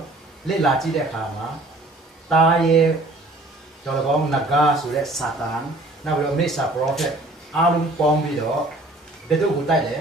လေ့လာကြည့်တဲ့အခါမှာတာရဲ့တော်တော်ကောင်းနဂါဆိုတဲ့စာတန်နောက်ပြီးတော့မေဆာပရောဖက် အားလုံးပေါင်းပြီးတော့ဘယ်သူကိုတိုက်လဲ